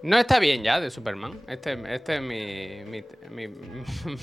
No está bien ya de Superman. Este, este es mi, mi, mi-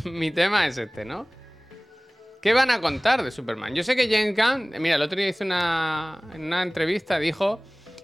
mi tema es este, ¿no? ¿Qué van a contar de Superman? Yo sé que James Gunn, mira, el otro día hizo una, en una entrevista, dijo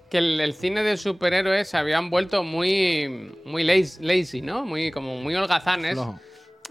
que el, el cine de superhéroes se habían vuelto muy, muy laz- lazy, ¿no? Muy, como muy holgazanes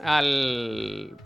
al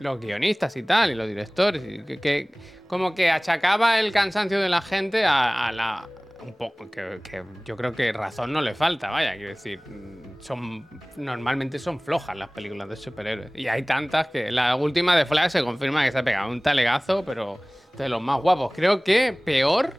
los guionistas y tal, y los directores, y que, que como que achacaba el cansancio de la gente a, a la... Un poco, que, que yo creo que razón no le falta, vaya, quiero decir, mm, son normalmente son flojas las películas de superhéroes. Y hay tantas que la última de Flash se confirma que se ha pegado un talegazo, pero de los más guapos. Creo que peor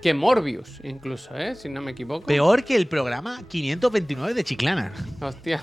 que Morbius, incluso, ¿eh? Si no me equivoco. Peor que el programa 529 de Chiclana. Hostia.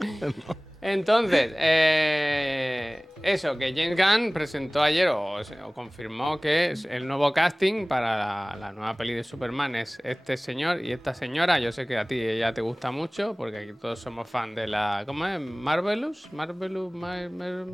Entonces, eh, eso, que James Gunn presentó ayer o, o confirmó que es el nuevo casting para la, nueva peli de Superman es este señor y esta señora. Yo sé que a ti ella te gusta mucho porque aquí todos somos fan de la. ¿Cómo es? Marvelous. Marvelous. Mar- Mar-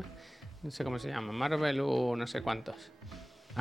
no sé cómo se llama. Marvelous, no sé cuántos.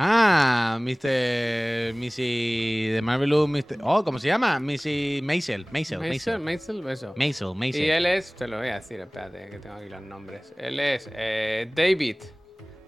Ah, Mr. Missy de Marvelous, Mr. Oh, ¿cómo se llama? Missy Maisel, Maisel, Maisel, Maisel. Eso. Maisel, Maisel. Y él es, te lo voy a decir, espérate, que tengo aquí los nombres. Él es eh, David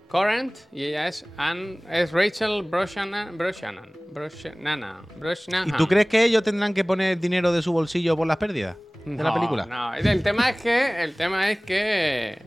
Corrent y ella es Ann, es Rachel Brosnahan. Brosnahan. Brosnahan. Brosnahan. ¿Y tú crees que ellos tendrán que poner dinero de su bolsillo por las pérdidas de la película? No, el tema es que, el tema es que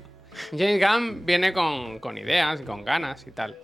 James Gunn viene con, con ideas y con ganas y tal.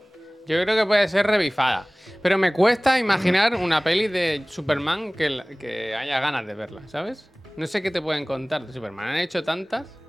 Yo creo que puede ser revifada. Pero me cuesta imaginar una peli de Superman que, que haya ganas de verla, ¿sabes? No sé qué te pueden contar de Superman. Han hecho tantas.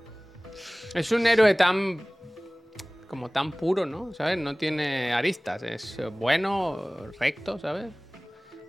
Es un héroe tan. como tan puro, ¿no? ¿Sabes? No tiene aristas. Es bueno, recto, ¿sabes?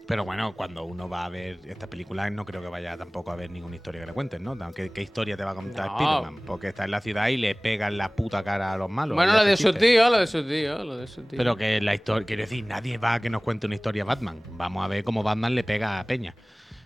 Pero bueno, cuando uno va a ver esta película, no creo que vaya tampoco a ver ninguna historia que le cuenten, ¿no? ¿Qué, qué historia te va a contar No. Spiderman? Porque está en la ciudad y le pegan la puta cara a los malos. bueno, lo de su tío, lo de su tío, lo de su tío. Pero que la historia, quiero decir, nadie va a que nos cuente una historia a Batman. Vamos a ver cómo Batman le pega a Peña.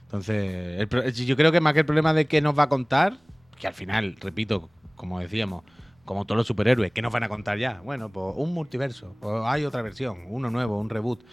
Entonces, el pro- yo creo que más que el problema de que nos va a contar, que al final, repito, como decíamos, como todos los superhéroes, ¿qué nos van a contar ya? Bueno, pues un multiverso, pues hay otra versión, uno nuevo, un reboot.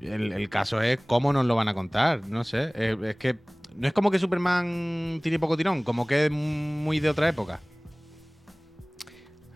El, el caso es cómo nos lo van a contar, no sé. eh, es que no es como que Superman tiene poco tirón, como que es muy de otra época.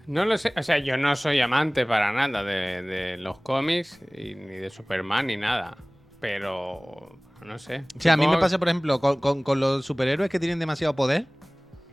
No lo sé, o sea, yo no soy amante para nada de, de los cómics y ni de Superman ni nada. Pero no sé. O sea, a mí me pasa, por ejemplo, con, con- con los superhéroes que tienen demasiado poder.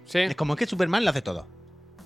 Sí, Es como es que Superman lo hace todo.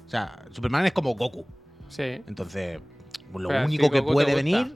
O sea, Superman es como Goku. sí. Entonces, lo Pero único que Goku puede venir.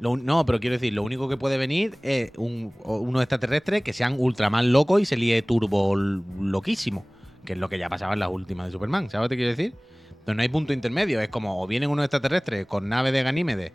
No, pero quiero decir, lo único que puede venir es un, unos extraterrestres que sean ultraman locos y se líe turbo loquísimo. Que es lo que ya pasaba en las últimas de Superman. ¿Sabes lo que quiero decir? Entonces no hay punto intermedio. Es como o vienen unos extraterrestres con naves de Ganímedes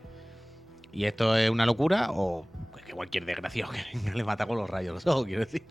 y esto es una locura, o que cualquier desgraciado que venga le mata con los rayos los ojos, quiero decir.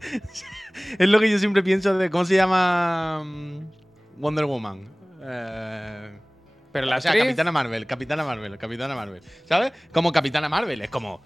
es lo que yo siempre pienso de cómo se llama mm, Wonder Woman. Eh, Pero la o sea, actriz- Capitana Marvel, Capitana Marvel, Capitana Marvel. ¿Sabes? Como Capitana Marvel, es como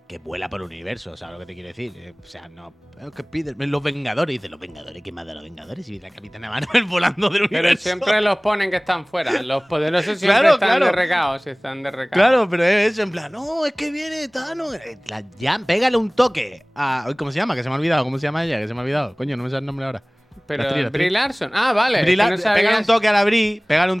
que vuela por el universo, ¿sabes lo que te quiero decir? Eh, O sea, no. es que Peter- los Vengadores, dice, los Vengadores, ¿qué más da los Vengadores? Y la Capitana Marvel volando del Pero universo. siempre los ponen que están fuera. Los poderosos siempre Claro, están claro. de recaos, están de recaos. Claro, pero es eso, en plan, no, es que viene Thanos. Eh, la- ya, pégale un toque a. ¿Cómo se llama? Que se me ha olvidado. ¿Cómo se llama ella? Que se me ha olvidado. Coño, no me sale el nombre ahora. Pero La actriz, la actriz. Brie Larson. Ah, vale. Brie Lar- no un toque a la Bri, pégale un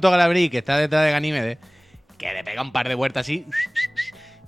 toque a la Bri, que está detrás de Ganímedes, que le pega un par de vueltas así,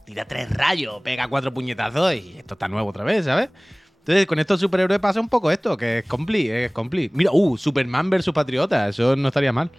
tira tres rayos, pega cuatro puñetazos y esto está nuevo otra vez, ¿sabes? Entonces, con estos superhéroes pasa un poco esto, que es compli, es compli. Mira, uh, Superman versus Patriota, eso no estaría mal.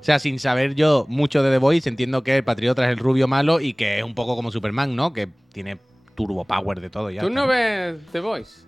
O sea, sin saber yo mucho de The Voice, entiendo que el Patriota es el rubio malo y que es un poco como Superman, ¿no? Que tiene turbo power de todo. Ya ¿Tú no ves The Voice?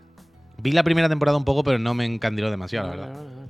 Vi la primera temporada un poco, pero no me encandiló demasiado, la verdad. vale, vale.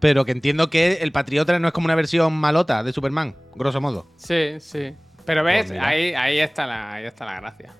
Pero que entiendo que el Patriota no es como una versión malota de Superman, grosso modo. Sí, sí. Pero ves, Pues mira. ahí, ahí, está la, ahí está la gracia.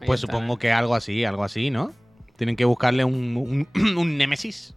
Ahí Pues supongo que algo así, algo así, ¿no? Tienen que buscarle un, un, un némesis.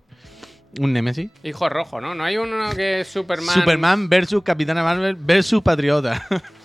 Un némesis. Hijo rojo, ¿no? No hay uno que es Superman. Superman versus Capitana Marvel versus Patriota.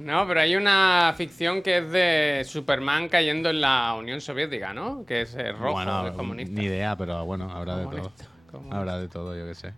No, pero hay una ficción que es de Superman cayendo en la Unión Soviética, ¿no? Que es eh, rojo, bueno, es comunista. ni idea, pero bueno, habrá de todo. Comunista. Habrá de todo, yo qué sé.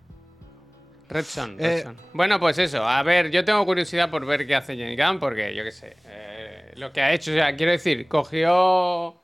Red Son, Eh. Bueno, pues eso. A ver, yo tengo curiosidad por ver qué hace James Gunn porque, yo qué sé, eh, lo que ha hecho. O sea, quiero decir, cogió.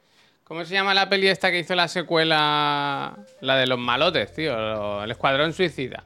¿Cómo se llama la peli esta que hizo la secuela? La de los malotes, tío. lo- El Escuadrón Suicida.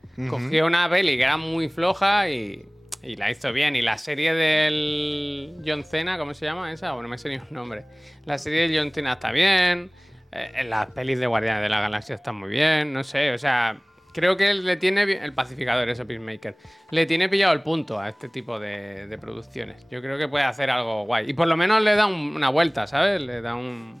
Cogió una peli que era muy floja y, y la hizo bien. Y la serie del John Cena, ¿cómo se llama esa? Bueno, no me sé ni un nombre. La serie del John Cena está bien. eh, las pelis de Guardianes de la Galaxia están muy bien. No sé, o sea, creo que le tiene. El pacificador, eso, Peacemaker. Le tiene pillado el punto a este tipo de, producciones. Yo creo que puede hacer algo guay. Y por lo menos le da un- una vuelta, ¿sabes? Le da un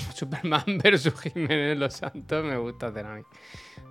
Superman versus Jiménez Los Santos. Me gusta hacer a mí.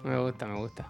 Me gusta, me gusta.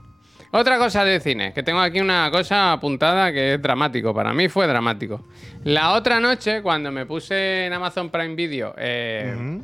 Otra cosa de cine, que tengo aquí una cosa apuntada que es dramático. Para mí fue dramático. La otra noche, cuando me puse en Amazon Prime Video eh,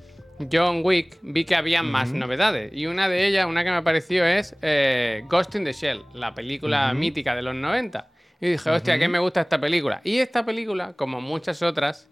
John Wick, vi que había más novedades. Y una de ellas, una que me pareció es eh, Ghost in the Shell, la película mítica de los 90. Y dije, hostia, ¿qué me gusta esta película? Y esta película, como muchas otras,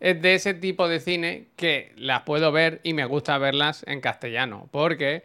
es de ese tipo de cine que las puedo ver y me gusta verlas en castellano. Porque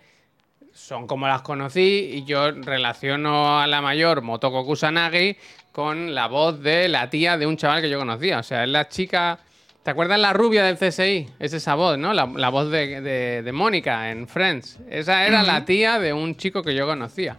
son como las conocí y yo relaciono a la mayor Motoko Kusanagi con la voz de la tía de un chaval que yo conocía. O sea, es la chica... ¿Te acuerdas la rubia del CSI? Es esa voz, ¿no? La, la voz de, de- de Mónica en Friends. Esa era la tía de un chico que yo conocía.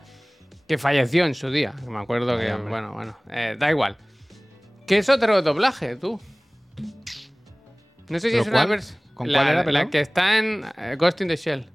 Que falleció en su día. Me acuerdo que... Bueno, bueno. eh, da igual. ¿Qué es otro doblaje, tú? No sé si ¿Pero es una versión... ¿Con cuál era, La que está en eh, Ghost in the Shell.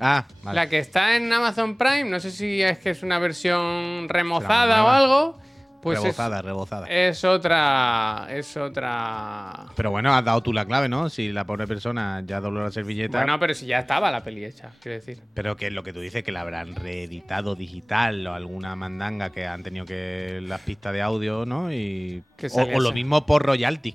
Ah, vale. La que está en Amazon Prime, no sé si es que es una versión remozada o algo. Pues es- rebozada, rebozada. es, otra. Es otra. Pero bueno, has dado tú la clave, ¿no? Si la pobre persona ya dobló la servilleta. Bueno, pero si ya estaba la peli hecha, quiero decir. Pero que lo que tú dices, que la habrán reeditado digital o alguna mandanga que han tenido que las pistas de audio, ¿no? Y o, o lo mismo por royalties,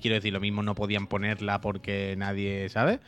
quiero decir, lo mismo no podían ponerla porque nadie, ¿sabe?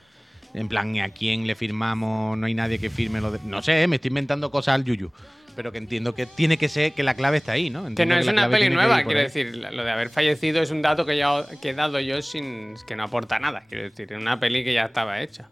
En plan, ¿a quién le firmamos? No hay nadie que firme lo de... No sé, me estoy inventando cosas al yuyu. Pero que entiendo que tiene que ser que la clave está ahí, ¿no? Que Entiendo no es una peli que nueva, quiero decir. Lo de haber fallecido es un dato que, ya, que he dado yo sin que no aporta nada. Quiero decir, es una peli que ya estaba hecha.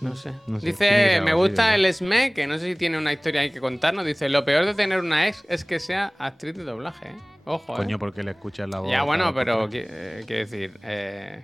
No sé. No sé, tiene que Dice, me gusta el SME, que no sé si tiene una historia ahí que contarnos. Dice, lo peor de tener una ex es que sea actriz de doblaje, ¿eh? Ojo, ¿eh? Coño, porque le escuchas la voz. Ya, bueno, pero eh, quiero decir. Eh,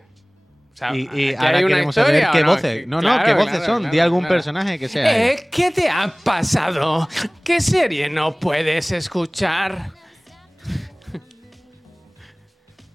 sea, Y, y ¿aquí ahora hay una queremos historia saber qué no? voces. No, no, qué voces claro, son. claro, Di algún personaje que sea. Eh, ¿Qué te ha pasado? ¿Qué serie no puedes escuchar?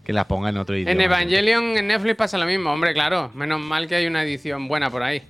Que la ponga en otro idioma. En Evangelion, en Netflix pasa lo mismo, hombre, claro. Menos mal que hay una edición buena por ahí.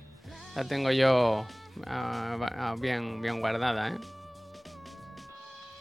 La tengo yo ah, ah, bien, bien guardada, ¿eh?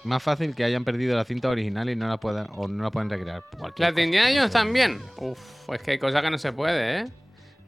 Más fácil que hayan perdido la cinta original y no la puedan o no la pueden recrear. Cualquier ¿Las de cosa. Indiana Jones también? Uf, es que hay cosas que no se puede, ¿eh?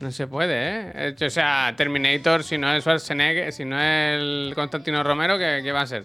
No se puede, ¿eh? O sea, Terminator, si no es Schwarzenegger, si no es el Constantino Romero, ¿qué, qué va a ser?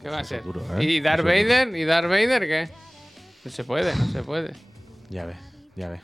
¿Qué va a ser? duro, ¿eh? ¿Y Darth. Vader? ¿Y Darth Vader qué? No se puede, no se puede. Ya ves, ya ves.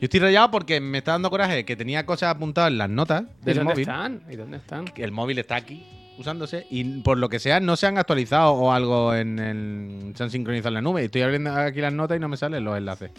Yo estoy rayado porque me está dando coraje que tenía cosas apuntadas en las notas ¿Y del dónde móvil. están? ¿Y dónde están? El móvil está aquí usándose y por lo que sea no se han actualizado o algo en el. Se han sincronizado en la nube. Y estoy abriendo aquí las notas y no me salen los enlaces.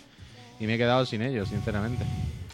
Y me he quedado sin ellos, sinceramente.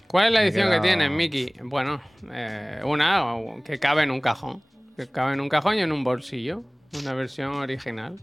¿Cuál es la edición quedado- que tienes, Mickey? Bueno, eh, una que cabe en un cajón. Que cabe en un cajón y en un bolsillo. Una versión original.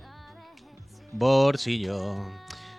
Bolsillo.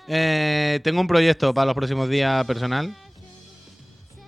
Eh, tengo un proyecto para los próximos días personal.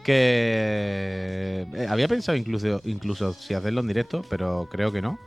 Que eh, había pensado incluso, incluso si hacerlo en directo, pero creo que no.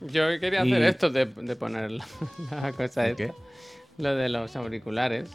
Yo quería Y- hacer esto de, de poner la, la cosa esta. Lo de los auriculares.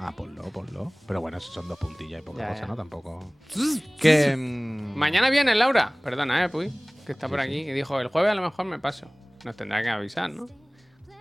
Ah, ponlo, ponlo. Pero bueno, eso son dos puntillas y poca Ya, cosa, ya. ¿no? Tampoco. Que. mm, Mañana viene Laura. Perdona, eh, Puy. Que está por aquí. Y dijo, el jueves a lo mejor me paso. Nos tendrá que avisar, ¿no?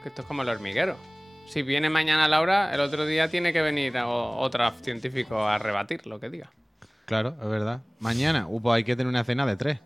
Que esto es como el hormiguero. Si viene mañana Laura, el otro día tiene que venir o- otro científico a rebatir lo que diga. Claro, es verdad. Mañana, uh, pues hay que tener una cena de tres.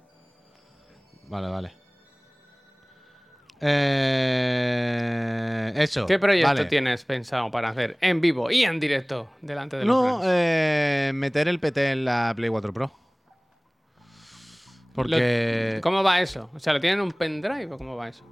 Vale, vale. Eh, eso. ¿Qué proyecto vale. tienes pensado para hacer en vivo y en directo delante de los No, eh, meter el PT en la Play 4 Pro. Porque. Lo- ¿Cómo va eso? O sea, ¿lo tienen en un pendrive o cómo va eso?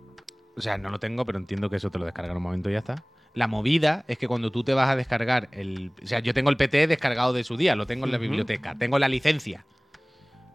O sea, no lo tengo, pero entiendo que eso te lo descarga en un momento y ya está. La movida es que cuando tú te vas a descargar el. O sea, yo tengo el PT descargado de su día, lo tengo en la biblioteca, tengo la licencia.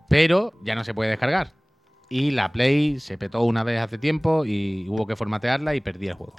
Pero ya no se puede descargar. Y la Play se petó una vez hace tiempo y hubo que formatearla y perdí el juego.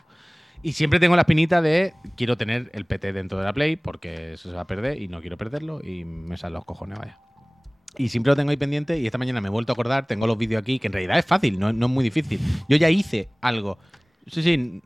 Y siempre tengo la espinita de quiero tener el PT dentro de la Play porque eso se va a perder y no quiero perderlo y me salen los cojones, vaya. Y siempre lo tengo ahí pendiente y esta mañana me he vuelto a acordar, tengo los vídeos aquí, que en realidad es fácil, no, no es muy difícil. Yo ya hice algo. Sí, sí.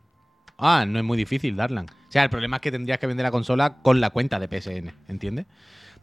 Ah, no es muy difícil, Darlan. O sea, el problema es que tendrías que vender la consola con la cuenta de PSN, ¿entiendes?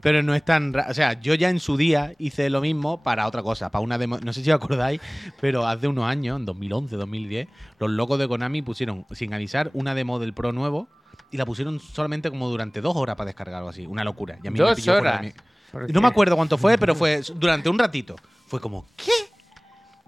Pero no es tan... O sea, yo ya en su día hice lo mismo para otra cosa, para una demo... No sé si os acordáis, pero hace unos años, en 2011, 2010, los locos de Konami pusieron, sin avisar, una demo del Pro nuevo y la pusieron solamente como durante dos horas para descargar o algo así. Una locura. Y a mí me Dos fuera de horas. ¿Por no me acuerdo cuánto fue, pero fue durante un ratito. Fue como, ¿qué?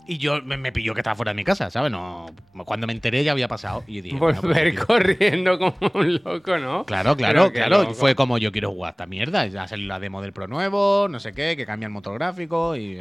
Y yo me, me pilló que estaba fuera de mi casa, ¿sabes? No, cuando me enteré ya había pasado. Y dije, pues Volver corriendo como un loco, ¿no? Claro, claro, claro. loco. Fue como yo quiero jugar esta mierda. Ya salió la demo del Pro nuevo, no sé qué, que cambia el motor gráfico y.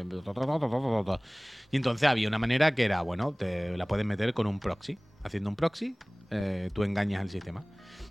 Y entonces había una manera que era, bueno, te la puedes meter con un proxy. Haciendo un proxy, eh, tú engañas el sistema.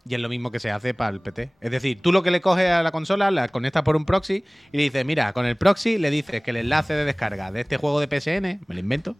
Y es lo mismo que se hace para el PT. Es decir, tú lo que le coges a la consola, la conectas por un proxy y le dices, mira, con el proxy le dices que el enlace de descarga de este juego de PSN, me lo invento,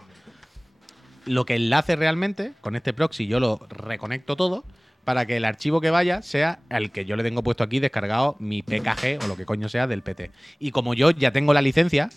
lo que enlace realmente, con este proxy yo lo reconecto todo para que el archivo que vaya sea el que yo le tengo puesto aquí descargado mi PKG o lo que coño sea del PT. Y como yo ya tengo la licencia,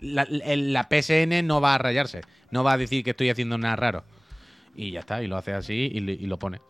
la, PSN no va a rayarse, no va a decir que estoy haciendo nada raro. Y ya está, y lo hace así y, y lo pone.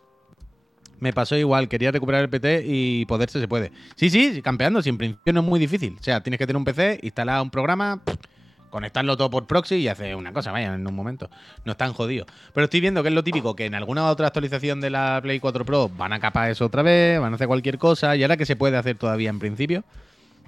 Me pasó igual, quería recuperar el PT y poderse se puede. Sí, sí, campeando, si en principio no es muy difícil. O sea, tienes que tener un PC, instalar un programa, conectarlo todo por proxy y hacer una cosa, vaya, en un momento. No es tan jodido. Pero estoy viendo que es lo típico, que en alguna otra actualización de la Play 4 Pro van a capar eso otra vez, van a hacer cualquier cosa, y ahora que se puede hacer todavía en principio,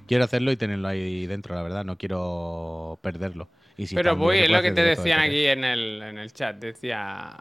quiero hacerlo y tenerlo ahí dentro, la verdad, no quiero perderlo. Y si Pero voy, es lo que te de decían aquí en el, en el chat. Decía,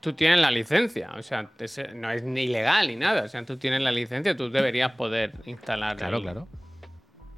tú tienes la licencia. O sea, ese- no es ni ilegal ni nada. O sea, tú tienes la licencia, tú deberías poder instalar. Claro, el- claro.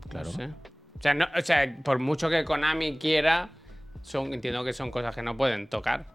Claro. No sé. O sea, no- o sea, por mucho que Konami quiera, son, entiendo que son cosas que no pueden tocar.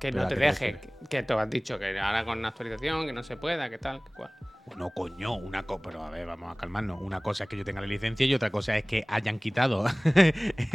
Que Pero no ¿a te te deje. refieres? Que tú has dicho que ahora con una actualización, que no se pueda, que tal, que cual. Bueno, coño, una cosa, pero a ver, vamos a calmarnos. Una cosa es que yo tenga la licencia y otra cosa es que hayan quitado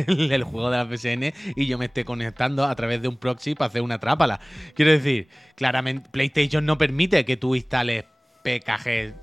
el, juego de la PSN y yo me esté conectando a través de un proxy para hacer una trápala. Quiero decir, claramente PlayStation no permite que tú instales PKG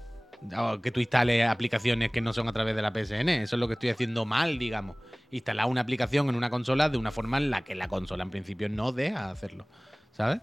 o que tú instales aplicaciones que no son a través de la PSN. Eso es lo que estoy haciendo mal, digamos. Instalar una aplicación en una consola de una forma en la que la consola en principio no deja hacerlo. ¿Sabes?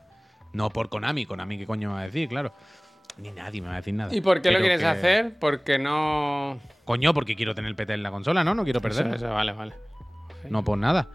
No por Konami. Konami, ¿qué coño va a decir? Claro. Ni nadie me va a decir nada. ¿Y por qué lo quieres que- hacer? Porque no. Coño, porque quiero tener el PT en la consola, ¿no? No quiero perderlo. Eso, eso, vale, vale. No por nada.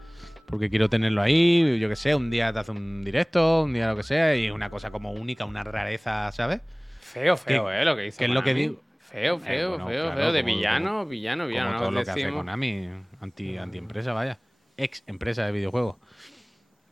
Porque quiero tenerlo ahí, yo que sé, un día te hace un directo, un día lo que sea, y es una cosa como única, una rareza, ¿sabes? Feo, feo, ¿Qué- eh, lo que hizo. qué es lo que digo? Feo, Eh, feo, bueno, feo, claro, feo. De como- villano, villano, villano. Como todo lo que hace. Konami, anti, anti-empresa, vaya. Ex empresa de videojuegos.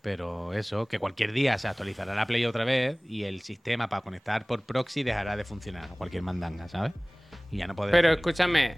Pero eso, que cualquier día se actualizará la Play otra vez y el sistema para conectar por proxy dejará de funcionar, cualquier mandanga, ¿sabes? Y ya no podrás Pero escúchame.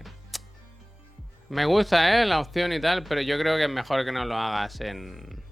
Me gusta, ¿eh? La opción y tal, pero yo creo que es mejor que no lo hagas en,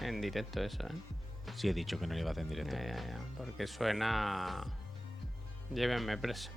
en directo, eso, ¿eh? Sí he dicho que no lo iba a hacer en Ya, directo. ya, ya. Porque suena. Llévenme preso.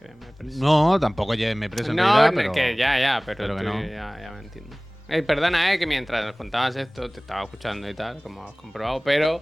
Llévenme preso. No, tampoco llévenme preso en No, realidad, no, pero... que ya, ya, pero, pero que no. ya, ya me entiendo. Eh, perdona, eh, que mientras nos contabas esto te estaba escuchando y tal, como has comprobado, pero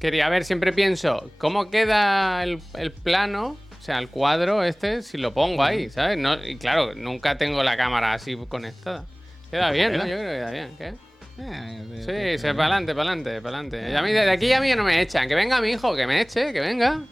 quería ver, siempre pienso, ¿cómo queda el, el plano? O sea, el cuadro este, si lo pongo ahí, ¿sabes? No, y claro, nunca tengo la cámara así conectada. Queda bien, ¿no? Yo creo que queda bien, ¿qué? Eh, Sí, se para adelante, para adelante, para adelante. Mí, de aquí a mí no me echan. Que venga mi hijo, que me eche, que venga.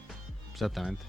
Exactamente.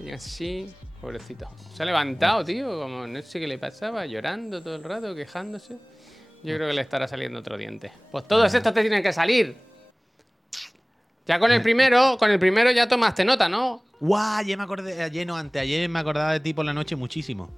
Y así, pobrecito. Se ha levantado, tío, como no sé qué le pasaba, llorando todo el rato, quejándose. Yo creo que le estará saliendo otro diente. Pues todos estos te tienen que salir. Ya con el primero, con el primero ya tomaste nota, ¿no? Guau, ayer me acordé, ayer no, anteayer me acordaba de ti por la noche muchísimo.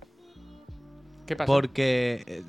¿Qué pasó? Porque eh,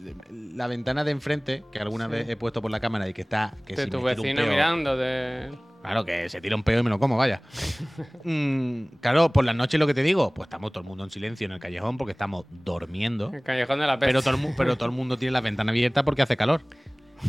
la ventana de enfrente, que alguna Sí. vez he puesto por la cámara y que está. Que de si tu vecino peo- mirando de... Claro, que se tira un peo y me lo como, vaya. Mm, claro, por la noche lo que te digo, pues estamos todo el mundo en silencio en el callejón porque estamos durmiendo. El callejón de la peste. Pero todo, el, mu- pero todo el mundo tiene la ventana abierta porque hace calor.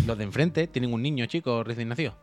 Los de enfrente tienen un niño, chico, recién nacido.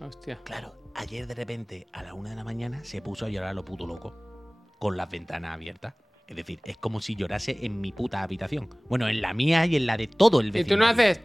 Hostia. Claro, ayer de repente, a la una de la mañana, se puso a llorar a lo puto loco. Con las ventanas abiertas. Es decir, es como si llorase en mi puta habitación. Bueno, en la mía y en la de todo el Y vecino. tú no haces...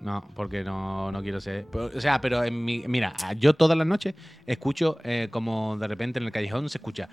No, porque no, no quiero ser. o sea, pero en mi. Mira, yo todas las noches escucho eh, como de repente en el callejón se escucha.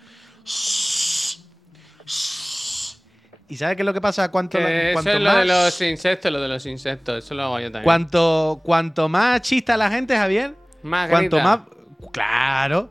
¿Y sabes qué es lo que pasa? Cuanto, Que eso es lo más, de los insectos, lo de los insectos. Eso lo hago yo también. cuanto, cuanto más chista la gente, Javier, Más cuanto grita. más. Claro.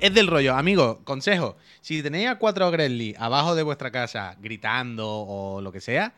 Es del rollo, amigo, consejo. Si tenéis a cuatro Gremlins abajo de vuestra casa gritando o lo que sea,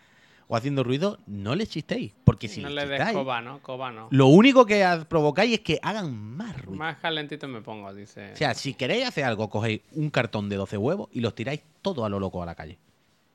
o haciendo ruido, no les chistéis. Porque si no les le chistáis, coba, ¿no? Coba no. lo único que provocáis es que hagan más ruido. Más calentito me pongo, dice. O sea, si queréis hacer algo, cogéis un cartón de 12 huevos y los tiráis todo a lo loco a la calle.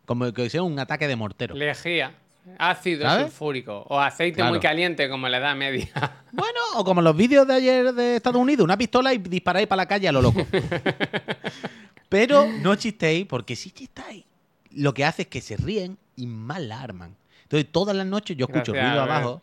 Como que sea un ataque de mortero. Lejía. Ácido ¿Sabes? sulfúrico. O aceite Claro. muy caliente, como la edad media. Bueno, o como los vídeos de ayer de Estados Unidos, una pistola y disparáis para la calle a lo loco. Pero no chistéis, porque si chistáis, lo que hace es que se ríen y más la arman. Entonces, todas las noches yo escucho Gracias, ruido abajo.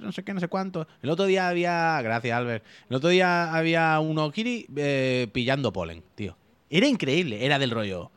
No sé qué, no sé cuánto. El otro día había. Gracias, Albert. El otro día había unos kiri eh, pillando polen, tío. Era increíble, era del rollo.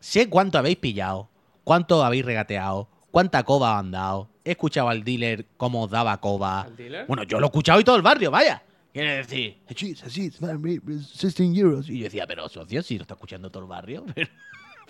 Sé cuánto habéis pillado, cuánto habéis regateado, cuánta coba han dado. He escuchado al dealer cómo daba coba. ¿Al dealer? Bueno, yo lo he escuchado y todo el barrio, vaya. Quiere decir, así, es 16 euros. Y yo decía, pero socio, si lo está escuchando todo el barrio. Pero,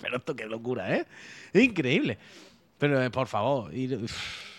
pero esto qué locura, ¿eh? Es increíble. Pero eh, por favor, ir-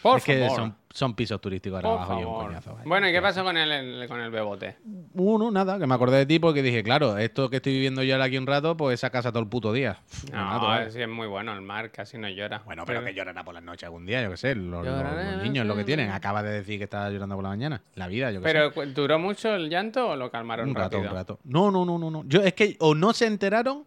Por es que favor. son, son pisos turísticos ahora Por abajo y un favor. coñazo. vaya. Bueno, ¿y qué pasó con el, el- con el bebote? Uno, nada, que me acordé de ti porque dije, claro, esto que estoy viviendo yo ahora aquí un rato, pues esa casa todo el puto día. Me mato, No, vaya. sí es muy bueno el mar, casi no llora. Bueno, pero que llorará por las noches algún día, yo qué sé. Los, los- Lloraré, los niños lo que tienen. Acaba de decir que estaba llorando por la mañana. La vida, yo qué sé. ¿Pero cu- duró mucho el llanto o lo calmaron Un rato, rápido? un rato. No, no, no, no, no. Yo, es que o no se enteraron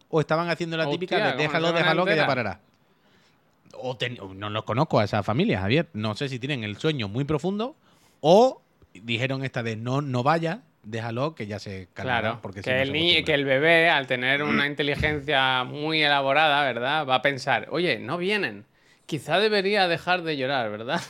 o estaban haciendo la típica Hostia, de ¿cómo no déjalo, se van a déjalo que ya enterar? parará. O ten- no los conozco a esa familia, Javier. No sé si tienen el sueño muy profundo o dijeron esta de no, no vaya, déjalo que ya se calmará. Claro, porque si que, no el se ni- acostumbra. que el bebé, al tener una inteligencia muy elaborada, ¿verdad? Va a pensar, oye, no vienen. Quizá debería dejar de llorar, ¿verdad?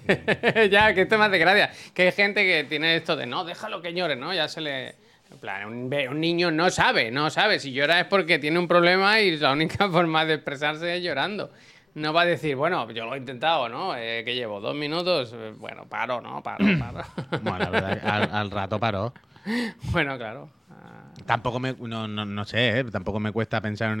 ya, que esto me hace gracia. Que hay gente que tiene esto de, no, déjalo que llore, ¿no? Ya se le... En plan, un, un niño no sabe, no sabe. Si llora es porque tiene un problema y la única forma de expresarse es llorando. No va a decir, bueno, yo lo he intentado, ¿no? Eh, que llevo dos minutos. Eh, Bueno, paro, ¿no? Paro, paro. Bueno, la verdad, al, al rato paró. bueno, claro. Ah, Tampoco me, no, no, no sé, ¿eh? tampoco me cuesta pensar en un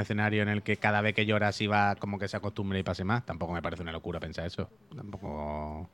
escenario en el que cada vez que llora así va como que se acostumbre y pase más. Tampoco me parece una locura pensar eso. Tampoco,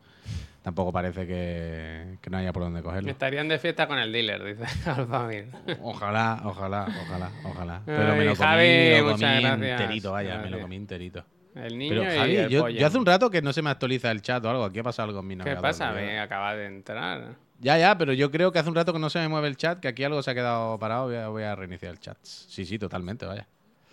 tampoco parece que, que no haya por dónde cogerlo. Estarían de fiesta con el dealer, dice Alfamir. Ojalá, ojalá, ojalá, ojalá. Pero me lo comí, Javi, lo comí enterito, vaya, me lo comí enterito. El niño Pero y Javi, el yo, hace un rato que no se me actualiza el chat o algo. Aquí ha pasado algo en mi ¿Qué navegador. pasa? tío. Me acaba de entrar. Ya, ya, pero yo creo que hace un rato que no se me mueve el chat, que aquí algo se ha quedado parado. Voy a, voy a reiniciar el chat. Sí, sí, totalmente, vaya.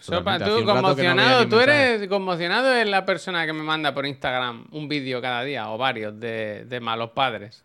Sopa, tú no conmocionado, tú eres conmocionado es la persona que me manda por Instagram un vídeo cada día o varios de, de malos padres.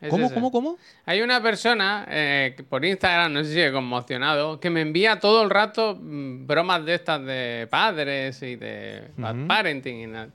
Es ¿Cómo, ese. cómo, cómo? Hay una persona eh, por Instagram, no sé si es conmocionado, que me envía todo el rato mm, bromas de estas de padres y de parenting y nada.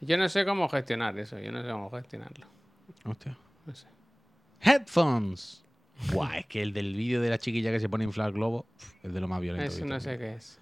Yo no sé cómo gestionar eso, yo no sé cómo gestionarlo. Hostia. No sé. Headphones. Buah, es que el del vídeo de la chiquilla que se pone a inflar el globo es de lo más violento. Eso no sé qué es.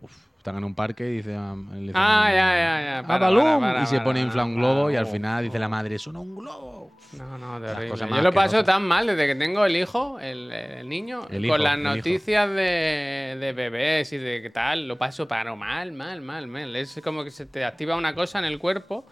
Uf, están en un parque y dice. ah, dicen, Ah, ya, ya, ya. "Ah, Para, balón", para, para, y se pone a inflar un globo y al final dice la madre, suena un globo. No, no, terrible. Yo lo paso tan mal desde que tengo el hijo, el, el niño, El hijo, con las noticias de, de bebés y de qué tal, lo paso pero mal, mal, mal, mal. Es como que se te activa una cosa en el cuerpo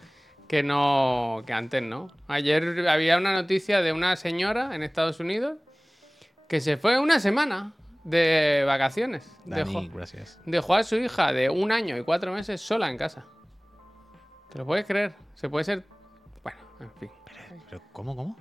que no, que antes no. Ayer había una noticia de una señora en Estados Unidos que se fue una semana de vacaciones. Dani, Dejó, gracias. dejó a su hija de un año y cuatro meses sola en casa. ¿Te lo puedes creer? Se puede ser... Bueno, en fin. Pero, ¿cómo, cómo?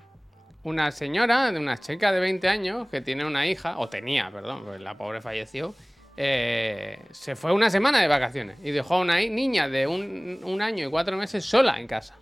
Una señora, de una chica de 20 años, que tiene una hija, o tenía, perdón, pues la pobre falleció, eh, se fue una semana de vacaciones y dejó a una niña de un, un año y cuatro meses sola en casa.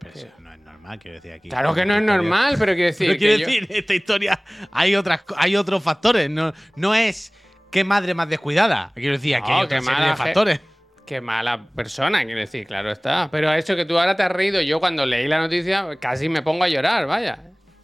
Pero eso no es normal, quiero decir aquí. Claro que no es historia- normal, pero quiero decir... Pero que quiero yo- decir, esta historia hay otras hay otros factores. No, no es qué madre más descuidada. Quiero decir, aquí No, hay otra qué serie de factores. Qué mala persona, quiero decir, claro está. Pero eso que tú ahora te has reído, yo cuando leí la noticia casi me pongo a llorar, vaya.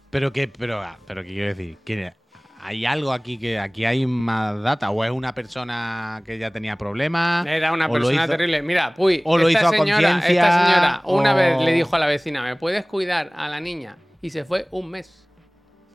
Pero que, pero, ah, pero que quiero decir, ¿quién es? Hay algo aquí que aquí hay más data. O es una persona que ya tenía problemas. Era una persona hizo- terrible. Mira, puy, o lo esta hizo a señora, conciencia, esta señora una o- vez le dijo a la vecina, ¿me puedes cuidar a la niña? Y se fue un mes.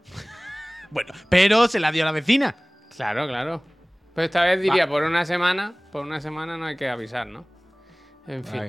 Bueno, pero se la dio a la vecina. Claro, claro. Pero esta vez diría, por una semana, por una semana no hay que avisar, ¿no? En fin.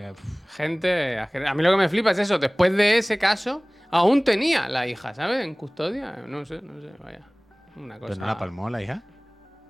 Gente, a mí lo que me flipa es eso. Después de ese caso, aún tenía la hija, ¿sabes? En custodia. No sé, no sé, vaya. Una cosa. Pero no la palmó la hija.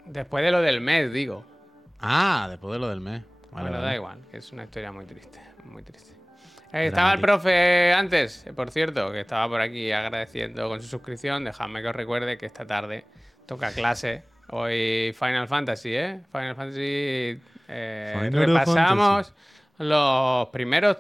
Después de lo del mes, digo. Ah, después de lo del mes. Vale, bueno, vale. da igual, que es una historia muy triste, muy triste. Eh, estaba el profe antes, eh, por cierto, que estaba por aquí agradeciendo con su suscripción. Dejadme que os recuerde que esta tarde toca clase. Hoy Final Fantasy, ¿eh? Final Fantasy. eh, Final repasamos los primeros,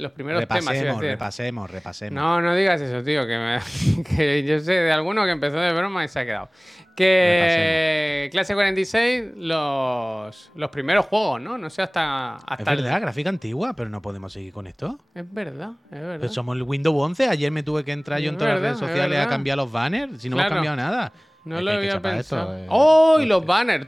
los primeros temas. a Repasemos, repasemos, repasemos. No, no digas eso, tío, que, me- que yo sé de alguno que empezó de broma y se ha quedado. Que clase 46, los, los primeros juegos, ¿no? No sé hasta... es hasta el- verdad, gráfica antigua, pero no podemos seguir con esto. Es verdad, es verdad. Pero somos el Windows 11. Ayer me tuve que entrar yo en Es todas verdad, las redes es sociales a cambiar los banners. Si no Claro. hemos cambiado nada. no Es lo había chapar esto, pensado. eh. ¡Oh! Y los banners,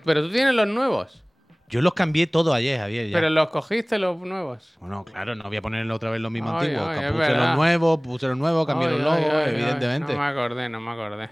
pero tú tienes los nuevos. Yo los cambié todo ayer, Javier. ya. Pero los cogiste los nuevos. Bueno, claro, no voy a poner otra vez los mismos Ay, antiguos. ay, puse los nuevos, puse los nuevos, cambié Ay, los logos, evidentemente. No me acordé, no me acordé.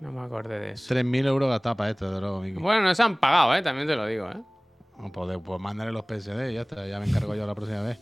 No me acordé de eso. 3.000 euros gastados para esto, de luego, Miki. Bueno, no se han pagado, ¿eh? También te lo digo, ¿eh? Pues, pues mándale los PSD y ya está, ya me encargo yo la próxima vez.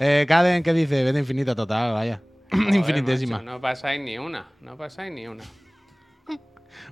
Eh, Caden, ¿qué dice? Vete infinita total, vaya. Joder, Infinitésima. macho, no pasáis ni una, no pasáis ni una.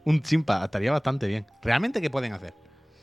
Un chimpa, estaría bastante bien. ¿Realmente qué pueden hacer?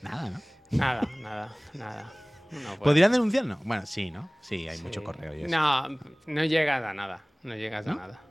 Nada, ¿no? Nada, nada, nada. No. ¿Podrían denunciarnos? Bueno, sí, ¿no? Sí, hay Sí. mucho correo y eso. No, no llegas a nada. No llegas a nada.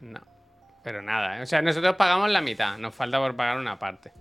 No. Pero nada, ¿eh? O sea, nosotros pagamos la mitad. Nos falta por pagar una parte.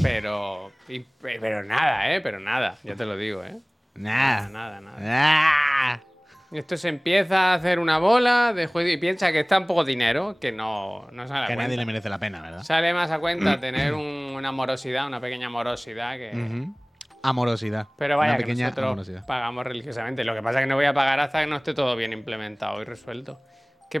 Pero. y- pero nada, ¿eh? Pero nada. Ya te lo digo, ¿eh? Nada. Nada, nada. Ah. Y Esto se empieza a hacer una bola de juego y piensa que está un poco dinero, que no, no sale a Que a nadie cuenta. le merece la pena, ¿verdad? Sale más a cuenta tener un- una morosidad, una pequeña morosidad que. Ujú. Amorosidad. Pero vaya, Una que pequeña nosotros amorosidad. pagamos religiosamente. Lo que pasa es que no voy a pagar hasta que no esté todo bien implementado y resuelto. Que,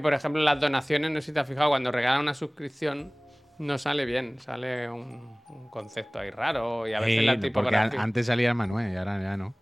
por ejemplo, las donaciones, no sé si te has fijado, cuando regalan una suscripción, no sale bien. Sale un, un concepto ahí raro y a veces Sí, la porque tipografía... an- antes salía el Manuel y ahora ya no.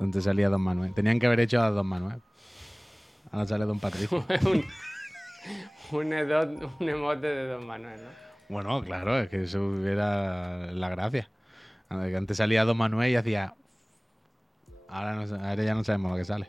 Antes salía Don Manuel. Tenían que haber hecho a Don Manuel. Ahora sale Don Patricio. un, un, edot- un emote de Don Manuel, ¿no? bueno, claro, es que eso era la gracia. Antes salía Don Manuel y hacía. Ahora, no, sa- ahora ya no sabemos lo que sale.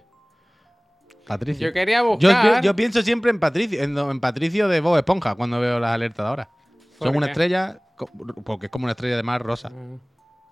Patricio. Yo quería buscar... yo- yo pienso siempre en Patricio, en, en Patricio de Bob Esponja cuando veo las alertas de ahora. ¿Por Son una qué? estrella, co- porque es como una estrella de mar rosa. Ah.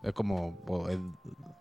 Es como. pues, es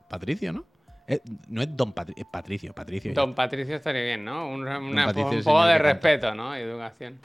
Patricio, ¿no? Es- no es Don Patricio, es Patricio, Patricio. Don Patricio estaría bien, ¿no? Un, una- Patricio, un el poco de respeto, ¿no? Educación.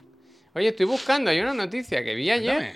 Oye, estoy buscando, hay una noticia que vi ayer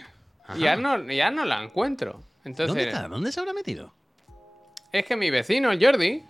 y ya no, ya no la encuentro. Entonces, ¿Dónde está? ¿Dónde se habrá metido? es que mi vecino, el Jordi,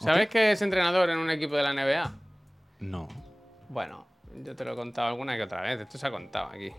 ¿sabes que es entrenador en un equipo de la NBA? No. Bueno, yo te lo he contado alguna que otra vez, esto se ha contado aquí.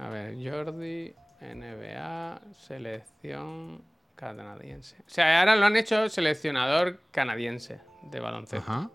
A ver, Jordi, NBA, selección canadiense. O sea, ahora lo han hecho seleccionador canadiense de baloncesto. Ajá.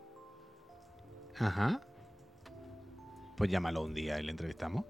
Ajá. Pues llámalo un día y le entrevistamos.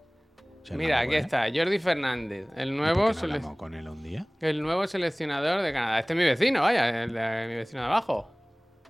Mira, aquí él. está, Jordi Fernández, el ¿Y nuevo, sele- hablamos con él un día? el nuevo seleccionador de Canadá. Este es mi vecino, vaya, el de mi vecino de abajo.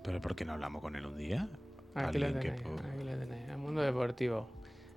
¿Pero por qué no hablamos con él un día? Aquí lo que, tenéis, aquí lo tenéis, el mundo deportivo.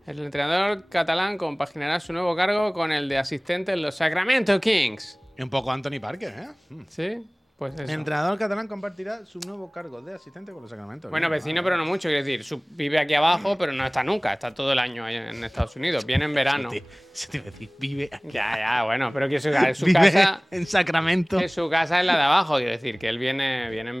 El entrenador catalán compaginará su nuevo cargo con el de asistente en los Sacramento Kings. Un poco Anthony Parker, ¿eh? Mm. ¿Sí? Pues eso. El entrenador catalán compartirá su nuevo cargo de asistente con los Sacramento. Bueno, vecino, pero no mucho. Quiero decir, su- vive aquí abajo, pero no está nunca. Está todo el año en Estados Unidos. Viene en verano. Eso te, decir, vive, aquí. Ya, ya, bueno, pero que su, su vive casa. en Sacramento. Que su casa es la de abajo, quiero decir, que él viene, viene en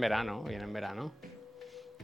verano, viene en verano.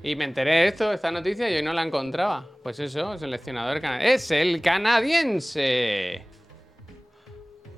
Y me enteré de esto, esta noticia, y hoy no la encontraba. Pues eso, seleccionador canadiense. ¡Es el canadiense!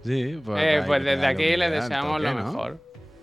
Sí, pues, Eh, pues desde aquí les deseamos lo mejor.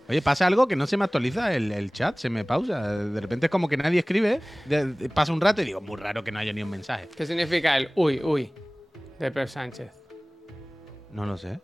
Oye, pasa algo que no se me actualiza el, el chat, se me pausa. De repente es como que nadie escribe. de- de- pasa un rato y digo, muy raro que no haya ni un mensaje. ¿Qué significa el uy, uy de Pep Sánchez? No lo sé.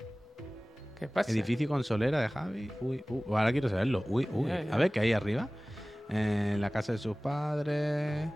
¿Qué pasa? Edificio con solera de Javi. Uy, uy. Ahora quiero saberlo. Uy, uy. Ya, ya. A ver, ¿qué hay arriba? En la casa de sus padres.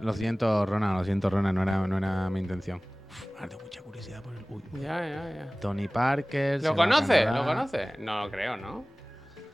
Lo siento, Rona, lo siento, Rona, no era, no era mi intención. Uf, mucha curiosidad por el. Uy, uy. Ya, ya, ya. Tony Parker. ¿Lo conoce? ¿Lo conoce? No lo creo, ¿no?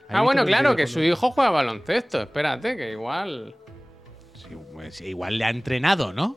¿Has Ah, bueno, claro, que su hijo juega baloncesto. Espérate, que igual. Sí, pues, igual le ha entrenado, ¿no?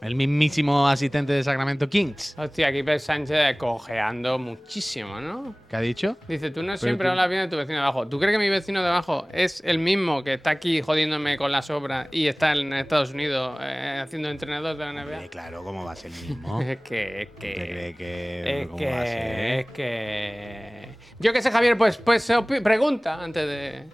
El mismísimo asistente de Sacramento Kings. Hostia, aquí Pep Sánchez cojeando muchísimo, ¿no? ¿Qué ha dicho? Dice, tú no siempre tú- hablas bien de tu vecino de abajo. ¿Tú crees que mi vecino de abajo es el mismo que está aquí jodiéndome con las obras y está en Estados Unidos eh, haciendo entrenador de la Eh, NBA? claro, ¿cómo va a ser el mismo? Es que, es ¿Usted que, cree que es cómo va a que, ser? es que... Yo qué sé, Javier, pues, pues se pregunta antes de...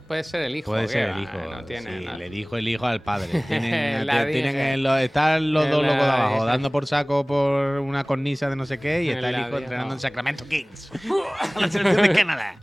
Puede ser el hijo. Puede ¿qué ser va? el hijo. No tiene sí, le dijo el hijo al padre. Tienen, te- tienen dije. el- lo- están los dos de abajo dando por saco por una cornisa de no sé qué y está el hijo entrenando en Sacramento Kings. la selección de Canadá.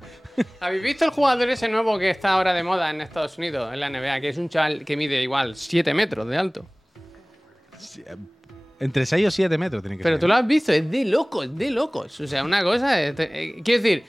¿Habéis visto el jugador ese nuevo que está ahora de moda en Estados Unidos, en la NBA? Que es un chaval que mide igual 7 metros de alto. Entre 6 o 7 metros tiene que Pero ser. tú lo has visto, es de locos, de locos. O sea, una cosa. es- eh, quiero decir,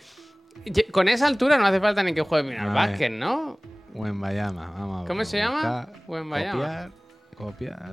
con esa altura no hace falta ni que juegue bien al A ver. básquet, ¿no? Wembayama, vamos a ¿Cómo se llama? Wembayama. Copiar, copiar.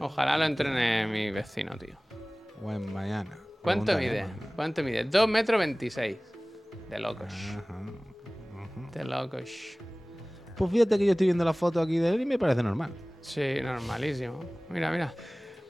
Ojalá lo entrene mi vecino, tío. Wembayama. ¿Cuánto Pregúntale, mide? ¿Cuánto mide? 2 metros 26. De locos. Ajá. De locos. Pues fíjate que yo estoy viendo la foto aquí de él y me parece normal. Sí, normalísimo. Mira, mira.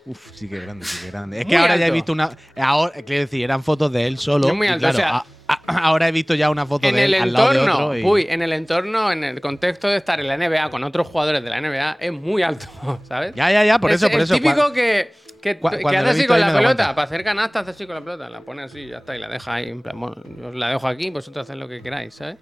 Uf, sí que grande, sí que grande. Es Muy que ahora ya he visto una. Ahora, quiero decir, eran fotos de él solo. Es muy alto, claro, o sea- a- a- ahora he visto ya una foto En de él el al lado de entorno, otro. y- uy, en el entorno, en el contexto de estar en la NBA con otros jugadores de la NBA, es muy alto, ¿sabes? Ya, ya, ya, por Es eso, por eso. típico que, que, hace así con la pelota, para hacer canasta, hace así con la pelota, la pone así, ya está, y la deja ahí, en plan, bueno, yo la dejo aquí, vosotros haced lo que queráis, ¿sabes?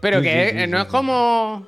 Pero Sí, que sí, sí, eh, no es como...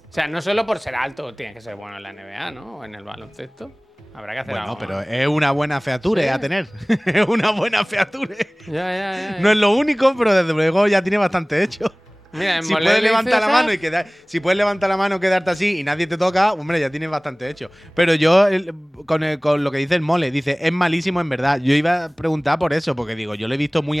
O sea, no solo por ser alto tiene que ser bueno en la NBA, ¿no? O en el baloncesto. Habrá que hacer Bueno, algo. pero es una buena feature a tener. es una buena feature. Ya, ya, ya. No es lo único, pero desde luego ya tiene bastante hecho. Mira, en Si puedes le levantar la mano y quedar, si puedes levantar la mano, quedarte así y nadie te toca, hombre, ya tienes bastante hecho. Pero yo, el- con, el- con lo que dice el mole, dice, es malísimo en verdad. Yo iba a preguntar por eso, porque digo, yo lo he visto muy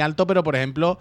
alto, pero por ejemplo,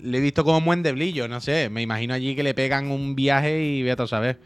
le he visto como muy endeblillo, no sé. Me imagino allí que le pegan un viaje y voy a saber.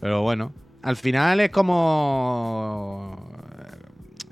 Pero bueno, al final es como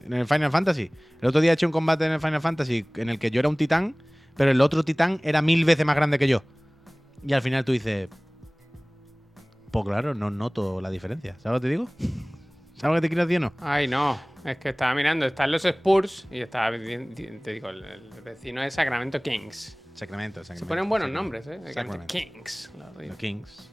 en el Final Fantasy. El otro día he hecho un combate en el Final Fantasy en el que yo era un titán, pero el otro titán era mil veces más grande que yo. Y al final tú dices, pues claro, no noto la diferencia. ¿Sabes lo que te digo? ¿Sabes lo que te quiero decir no? Ay, no. Es que estaba mirando, están los Spurs y estaba, te digo, el, el vecino es Sacramento Kings. Sacramento, Sacramento. Se ponen buenos Sacramento. nombres, ¿eh? Sacramento. Kings. Los Kings.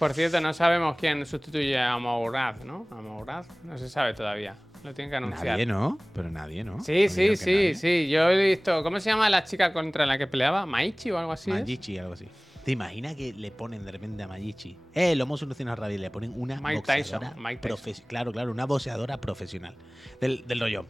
Por cierto, no sabemos quién sustituye a Mourad, ¿no? A Mourad no se sabe todavía. Lo tienen que anunciar. Nadie, ¿no? Pero nadie, ¿no? Sí, No sí, sí, nadie. sí. Yo he visto. ¿Cómo se llama la chica contra la que peleaba? ¿Maichi o algo así? es? Majichi, algo así. ¿Te imaginas que le ponen de repente a Majichi? Eh, lo hemos solucionado rápido. y Le ponen una Mike boxeadora Tyson, Mike Tyson. Claro, claro, una boxeadora profesional. Del, del rollo.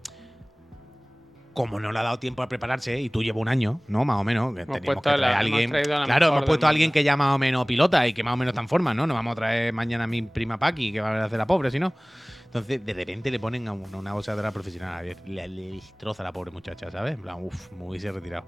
Como no le ha dado tiempo a prepararse y tú llevas un año, ¿no? Más o menos. Hemos que traer la- a alguien. Claro, hemos puesto a alguien que ya más o menos pilota y que más o menos está en forma, ¿no? No vamos a traer mañana a mi prima Paki, que va a hacer la pobre, si no. Entonces, de repente le ponen a una, una boxeadora profesional. Le, le destroza a la pobre muchacha, ¿sabes? En plan, uff, me hubiese retirado.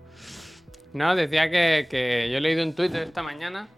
No, decía que, que yo he leído un Twitter esta mañana.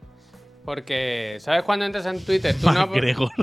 Porque, ¿sabes cuando entras en Twitter? Tú no.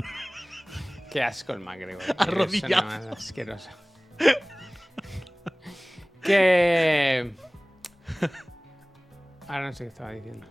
Qué asco el. Qué persona más asquerosa. Que. Ahora no sé qué estaba diciendo.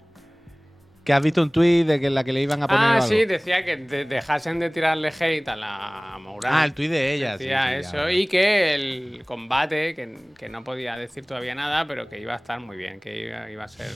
Que has visto un tuit de que la que le iban a poner Ah, algo. sí, decía que de- dejasen de tirarle hate a la Mourad. Ah, el tuit de ella, sí, Decía sí, eso. ya. Y que el combate, que, que no podía decir todavía nada, pero que iba a estar muy bien, que iba, iba a ser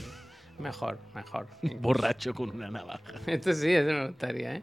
mejor, mejor. Borracho con una navaja. Esto sí, eso me gustaría, ¿eh?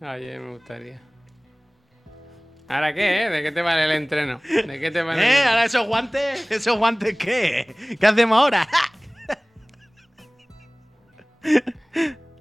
Oye, me gustaría. ¿Ahora qué, eh? ¿De qué te vale el entreno? ¿De qué te vale ¿Eh? ¿Ahora esos guantes? ¿Esos guantes qué? ¿Qué hacemos ahora?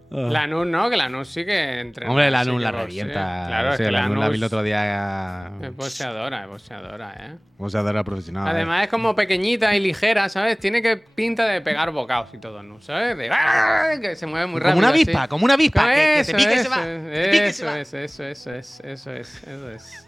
Lanús no, que Lanús sí que entrena. Hombre, la sí la revienta. Claro, es Sí, que la vi el Lanús otro día. es boxeadora, es boxeadora, ¿eh? Boxeadora profesional. Además es como pequeñita y ligera, ¿sabes? Tiene que pinta de pegar bocados y todo, ¿no? ¿Sabes? De ¡ah! que se mueve muy rápido. como una así. avispa, como una avispa. Que, que Eso, pique y se eso va. es, pique y se Eso va. es, eso, eso es, eso es, eso es.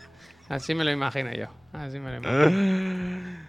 Así me lo imagino yo. Así me lo imagino.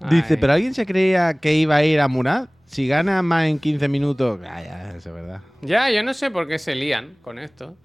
Dice, Ay. pero alguien se creía que iba a ir a Murad. Si gana más en 15 minutos. Ah, ya, eso es verdad. Ya, yo no sé por qué se lían con esto.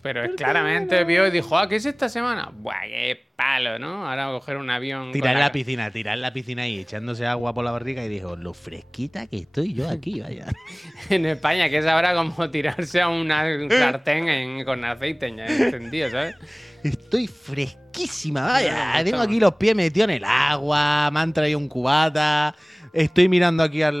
Pero es claramente vio y dijo, ah, ¿qué es esta semana? Buah, qué palo, ¿no? Ahora voy a coger un avión. Tirar la- la piscina, tirar la piscina ahí, echándose agua por la barriga y dijo, lo fresquita que estoy yo aquí, vaya. En España, que es ahora como tirarse a una un sartén en- con aceite ya encendido, ¿sabes? Estoy fresquísima, vaya. Ya, Tengo aquí los pies metidos en el agua, me han traído un cubata. Estoy mirando aquí al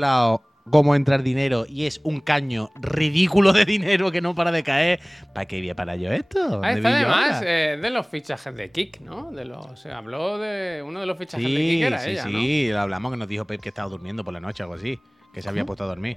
lado cómo entrar dinero y es un caño ridículo de dinero que no para de caer. ¿Para qué voy a parar yo esto? Ah, ¿Dónde está además eh, de los fichajes de Kik, ¿no? De los, se habló de uno de los fichajes de Sí, Kik era sí, ella, ¿no? sí, lo hablamos que nos dijo Pep que estaba durmiendo por la noche o algo así. Que se había puesto a dormir.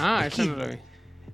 Ah, Es eso no lo vi.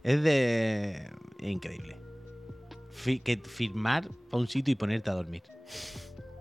Es de. increíble. Fi- que firmar a un sitio y ponerte a dormir.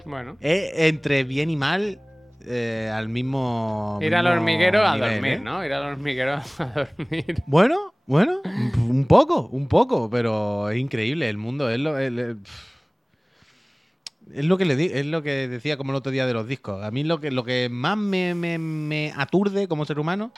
Bueno, Es entre bien y mal eh, al mismo. ir al mismo hormiguero a nivel, dormir, ¿eh? ¿no? Ir al hormiguero a dormir. Bueno, bueno, un- poco, un poco, pero es increíble. El mundo es lo. el- el- es lo que le di- es lo que decía como el otro día de los discos. A mí lo que, lo que más me, me- me aturde como ser humano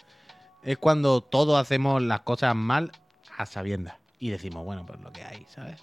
es cuando todos hacemos las cosas mal a sabiendas. Y decimos, bueno, pues lo que hay, ¿sabes?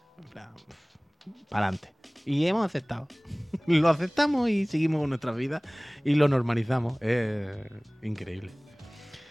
Para adelante. Y hemos aceptado. lo aceptamos y seguimos con nuestras vidas y lo normalizamos. Es increíble.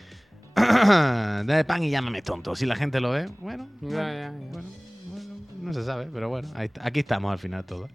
Dame pan y llámame tonto. Si la gente lo ve, bueno, Ya, bueno, ya, ya. bueno, bueno, no se sabe, pero bueno, ahí está. aquí estamos al final todo.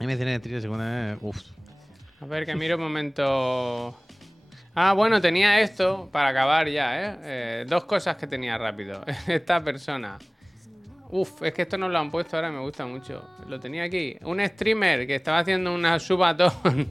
De trío segunda vez, uff. A ver, que miro un momento. Ah, bueno, tenía esto para acabar ya, ¿eh? Eh, Dos cosas que tenía rápido. Esta persona. Uf, es que esto no lo han puesto ahora, me gusta mucho. Lo tenía aquí. Un streamer que estaba haciendo una subatón.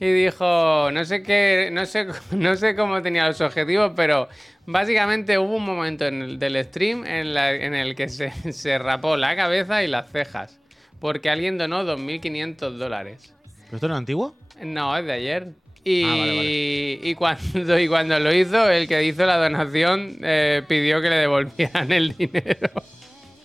y dijo, no sé qué, no sé, no sé cómo tenía los objetivos, pero básicamente hubo un momento en el, del stream en, la- en el que se, se rapó la cabeza y las cejas. Porque alguien donó 2.500 dólares. ¿Pero esto no es antiguo? No, es de ayer. Y, Ah, vale, y, cuando, y cuando lo hizo, el que hizo la donación eh, pidió que le devolvieran el dinero.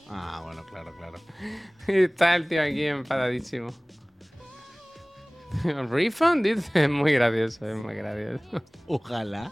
Ah, bueno, claro, claro. y está el tío aquí enfadadísimo. ¿Refund? Dice, es muy gracioso, es muy gracioso. Ojalá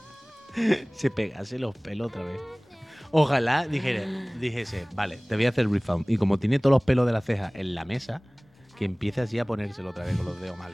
se pegase los pelos otra vez. Ojalá dijese, vale, te voy a hacer refund. Y como tiene todos los pelos de la ceja en la mesa, que empiece así a ponérselo otra vez con los dedos mal.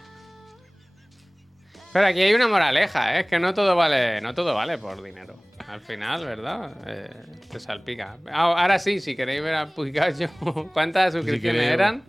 Pero aquí hay una moraleja, ¿eh? es que no todo vale, no todo vale por dinero. Al final, ¿verdad? Eh, te salpica. Ah, Ahora sí, si queréis ver a Pikachu, ¿cuántas suscripciones queréis- eran?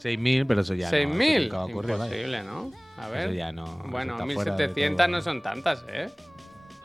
6.000, pero eso ya no. eso ¿6.000? nunca va a ocurrir, vaya. Imposible, ¿no? A ver. Eso ya no. Bueno, está fuera de 1700 no son tantas, ¿eh?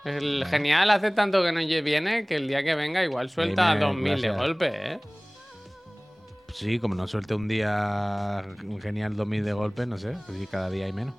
El genial hace tanto que no viene que el día que venga igual suelta Dime, 2000 de golpe, ¿eh? Sí, como no suelte un día un genial 2000 de golpe, no sé, si cada día hay menos.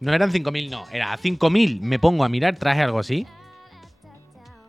No eran 5000, no, era a 5000. Me pongo a mirar traje algo así.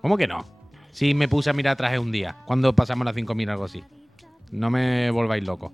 ¿Cómo que no? Si me puse a mirar traje un día, cuando pasamos las 5000 algo así. No me volváis loco.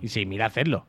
Y sí, mira hacerlo.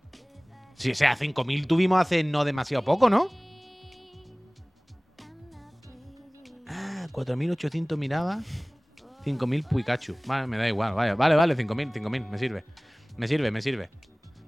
Si, o sea, 5000 tuvimos hace no demasiado poco, ¿no? Ah, 4800 miraba. 5.000 Pikachu. Vale, me da igual. Vale, vale, vale 5.000, 5.000. Me sirve. Me sirve, me sirve.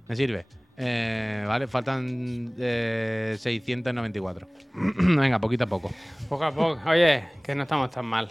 Me sirve. Eh, vale, faltan eh, 694. Venga, poquito a poco. Poco a poco. Oye, que no estamos tan mal.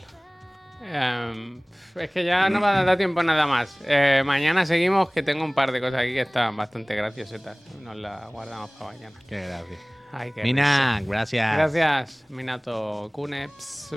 Em, es que ya no va a dar tiempo nada más. Eh, mañana seguimos, que tengo un par de cosas aquí que están bastante graciosetas. Nos las guardamos para mañana. Qué gracias. Ay, qué Mina, gracias. Gracias, Minato Kuneps.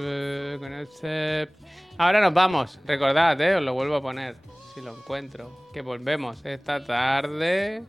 Ahora nos vamos. Recordad, eh, os lo vuelvo a poner. Si lo encuentro. Que volvemos esta tarde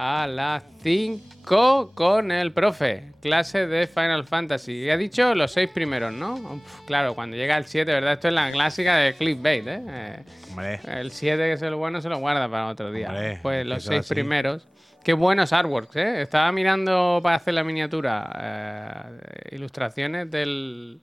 a las 5 con el profe. Clase de Final Fantasy. Y ha dicho los seis primeros, ¿no? Uf, claro, cuando llega el 7, ¿verdad? Esto es la clásica de clickbait, ¿eh? Eh, Hombre, el 7, que es el bueno, se lo guarda para otro día. Hombre, pues los seis así. primeros. Qué buenos artworks, ¿eh? Estaba mirando para hacer la miniatura eh, ilustraciones del.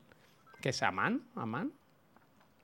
¿Qué es Aman? ¿Aman?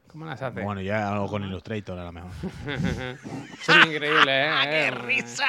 ¿Cómo las hace? bueno, ya algo con Illustrator a lo mejor. Son increíbles, ¿eh? ¡Qué risa!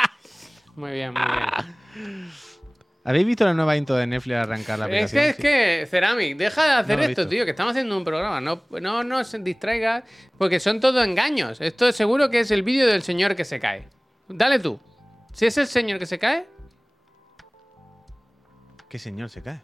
Muy bien, muy bien. ¿Habéis visto la nueva intro de Netflix arrancar la Es aplicación? que, es que, Ceramic, deja de hacer No esto, tío, que estamos haciendo un programa. No, no nos distraigas, porque son todos engaños. Esto seguro que es el vídeo del señor que se cae. Dale tú. Si es el señor que se cae, ¿Qué señor se cae?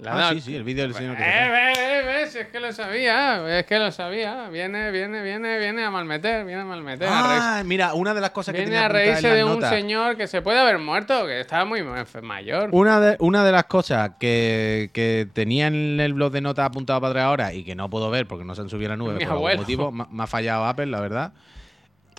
La Ah, sí, sí, el vídeo del señor que Eh, eh, eh, ves? Es que lo sabía, es que lo sabía. Viene, viene, viene, viene a malmeter, viene a malmeter. a. Ah, mira, una de las cosas que Viene tenía a reírse de un señor que se puede haber muerto, que estaba muy ma- mayor. Una de, una de las cosas que, que tenía en el blog de notas apuntado para atrás ahora y que no puedo ver porque no se han subido a la nube Mi por algún motivo, me, ha fallado Apple, la verdad.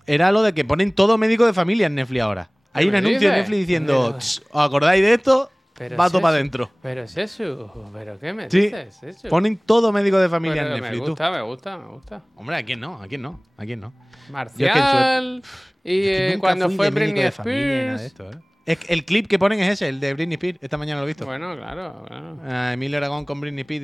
Era lo de que ponen todo médico de familia en Netflix ahora. Hay un ¿Qué anuncio en dices? Netflix diciendo, Pero- "Tss, ¿os acordáis de esto? Pero Va todo para adentro. Pero es eso, pero ¿qué me Sí, dices? Eso. ponen todo médico de familia Pero en me Netflix. tú. gusta, me gusta, me gusta. Hombre, ¿a quién no? ¿A quién no? ¿A quién no? Marcial. y Es que eh, cuando fue Britney Spears. esto, ¿eh? Es el clip que ponen es ese, el de Britney Spears. Esta mañana lo he visto. Bueno, claro, claro. A Emilio Aragón con Britney Spears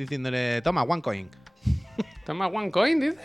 diciéndole, toma, one coin. Toma one coin, dice.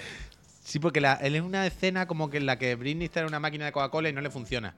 Sí, porque la- él es una escena como que en la que Britney está en una máquina de Coca-Cola y no le funciona.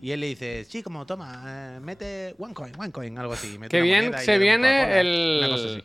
Y él le dice, sí, como toma, eh, mete one coin, one coin, algo así. mete Que bien se viene el,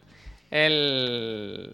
el.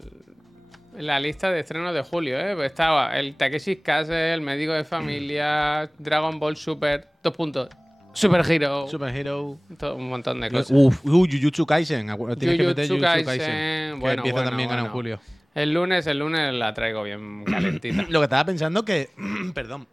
La lista de estrenos de julio, ¿eh? Pues estaba el Takeshi Castle, el médico de familia, Dragon Ball Super, dos puntos. Super Hero. Superhero. todo un montón de cosas. Uf, uh, Jujutsu Kaisen. Tienes que meter Jujutsu Kaisen, Kaisen. que bueno, empieza bueno, también ahora en bueno. julio. El lunes, el lunes la traigo bien calentita. Lo que estaba pensando que. perdón.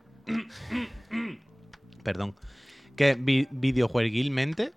Perdón. Que vi- videojueguilmente.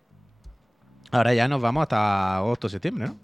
Ahora ya nos vamos hasta agosto, septiembre, ¿no?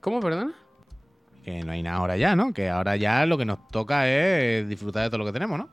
¿Cómo, perdona? Que no hay nada ahora ya, ¿no? Que ahora ya lo que nos toca es disfrutar de todo lo que tenemos, ¿no?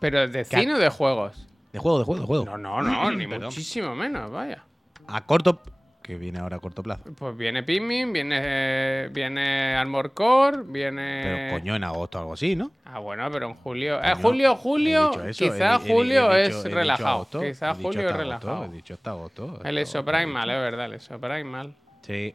¿Pero de cine o de juegos? De juego, de juego, de juego. No, no, no, ni Perdón. muchísimo menos, vaya. A corto. Que viene ahora a corto plazo. Pues viene Pikmin, viene, viene Armor Core, viene... Pero coño, en agosto o algo así, ¿no? Ah, bueno, pero en julio... Eh, julio, julio, dicho eso, quizá he di- he di- julio es relajado. agosto, quizá he dicho julio es relajado. He dicho hasta agosto. El hasta ESO Primal, es verdad, el ESO Primal. Sí.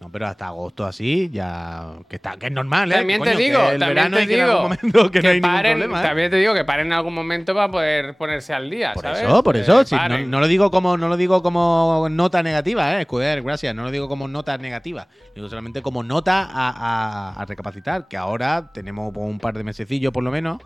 No, pero hasta agosto así, ya. Que, está, que es normal, ¿eh? También te que digo, el también verano te en algún digo momento que, no hay ningún paren, problema, ¿eh? también te digo que paren en algún momento para poder ponerse al día, Por ¿sabes? eso, por Que eso. sí, no, lo digo como, no lo digo como nota negativa, eh, Escuder, gracias. No lo digo como nota negativa. Lo digo solamente como nota a, a- a recapacitar. Que ahora tenemos un par de mesecillos por lo menos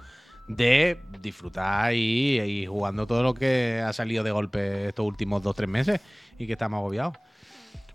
de disfrutar y, y jugando todo lo que ha salido de golpe estos últimos dos tres meses y que estamos agobiados.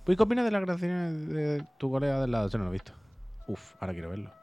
Pues, ¿qué opinas de las grabaciones de tu colega del lado? Eso no lo he visto. Uf, ahora quiero verlo.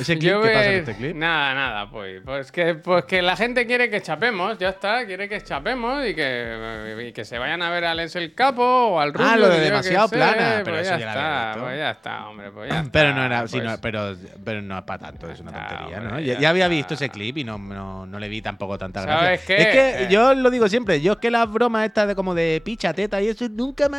¿Ese clip? Yo ¿Qué voy pasa en este clip? Nada, nada, pues, pues, que, pues que la gente quiere que chapemos, ya está, quiere que chapemos y que, y que se vayan a ver al Es el Capo o al Rubio. Ah, lo de yo qué demasiado sé, plana, pero pues eso ya ya lo había está, visto. pues ya está, hombre, pues ya Pero no era, sí, pues- no, pero, pero no es para tanto, es una Ya, tontería, ya Ya, ya había está. visto ese clip y no, no, no le vi tampoco tanta ¿Sabes gracia. qué? Es que Eh. yo lo digo siempre, yo es que las bromas estas de como de picha, teta y eso nunca me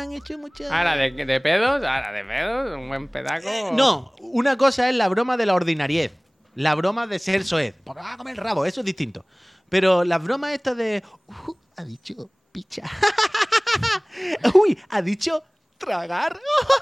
han hecho mucha... Ahora de, de pedos, ahora de pedos, un buen pedaco. Eh, no, una cosa es la broma de la ordinariez, la broma de ser soez. Por ah, comer el rabo, eso es distinto. Pero las bromas estas de... "Uh, ha dicho picha. Uy, ha dicho tragar.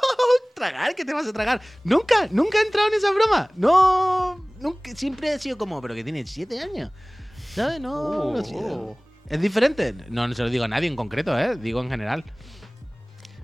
tragar, ¿qué te vas a tragar? Nunca, nunca he entrado en esa broma. No, nunca, siempre he sido como, pero que tiene siete años. ¿Sabes? No, no sé. uh. Es diferente. No, no se lo digo a nadie en concreto, ¿eh? Digo en general.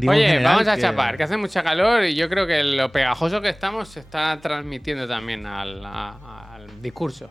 Digo Oye, general vamos a que- chapar, que hace mucha calor y yo creo que lo pegajoso que estamos se está transmitiendo también al, a- al discurso.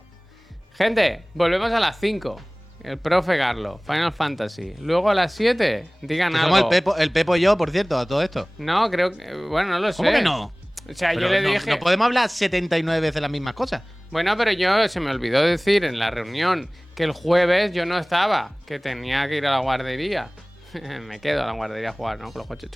Gente, volvemos a las 5. El profe Carlos, Final Fantasy. Luego a las 7, digan algo. somos el Pepo, el Pepo y yo, por cierto, a todo esto. No, creo que. Bueno, no lo sé. ¿Cómo que no? O sea, Pero yo le no, dije. no podemos hablar 79 veces las mismas cosas. Bueno, pero yo se me olvidó decir en la reunión que el jueves yo no estaba, que tenía que ir a la guardería. me quedo a la guardería a jugar, ¿no? Con los coches.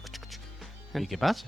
¿Y qué pasa?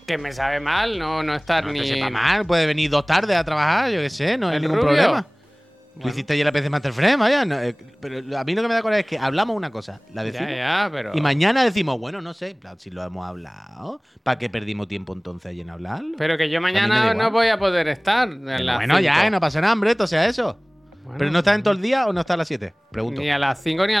Que me sabe mal no, no estar No ni. te sepa mal, puede venir dos tardes a trabajar, yo qué sé, no hay ¿El ningún rubio? problema. Tú Bueno. hiciste ayer la PC Master Frame, vaya. no, eh, pero a mí lo que me da coraje es que hablamos una cosa, la decimos. Ya, ya, pero. Y mañana decimos, bueno, no sé, si lo hemos hablado, ¿para qué perdimos tiempo entonces ahí en hablarlo? Pero que yo mañana no voy a poder estar. en bueno, ya, cinco. no pasa nada, hombre, o sea eso. Bueno, ¿Pero no estás en todo el día o no estás a las 7? Pregunto. Ni a las 5 ni a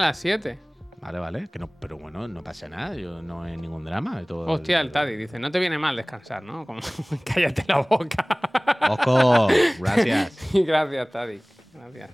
las 7. Vale, vale, que no, pero bueno, no pasa nada, yo no hay ningún drama. Todo, Hostia, el Taddy dice: No te viene mal descansar, ¿no? Como, cállate la boca. Ojo, gracias. Gracias, Tadi. Gracias.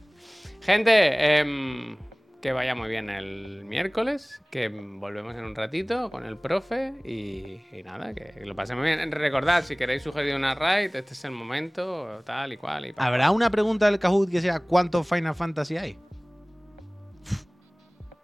Gente, em, que vaya muy bien el miércoles, que volvemos en un ratito con el profe y, y nada, que lo pasemos bien. Recordad, si queréis sugerir una raid, este es el momento, tal y cual. Y ¿Habrá una pregunta del Kahoot que sea cuántos Final Fantasy hay?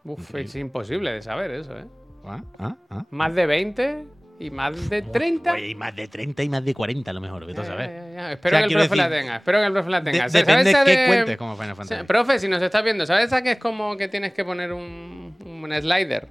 Uf, es imposible de saber eso, ¿eh? Ah, ah, ah. Más de 20 y más de 30. Oye, y más de 30 y más de 40 a lo mejor, a Ya, saber. ya, ya, ya. Espero O sea, que el profe la decir, tenga. Espero que el profe la De- tenga. ¿Sabes depende esa qué de- cuentes como Final o sea, Fantasy. profe, si nos estás viendo, ¿sabes esa que es como que tienes que poner un, un slider?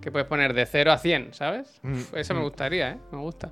Que puedes poner de 0 a 100, ¿sabes? Mm, Uf, Eso me gustaría, ¿eh? Me gusta.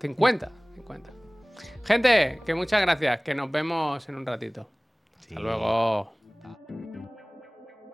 50, 50. Gente, que muchas gracias. Que nos vemos en un ratito. Sí. Hasta luego.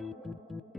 Thank you.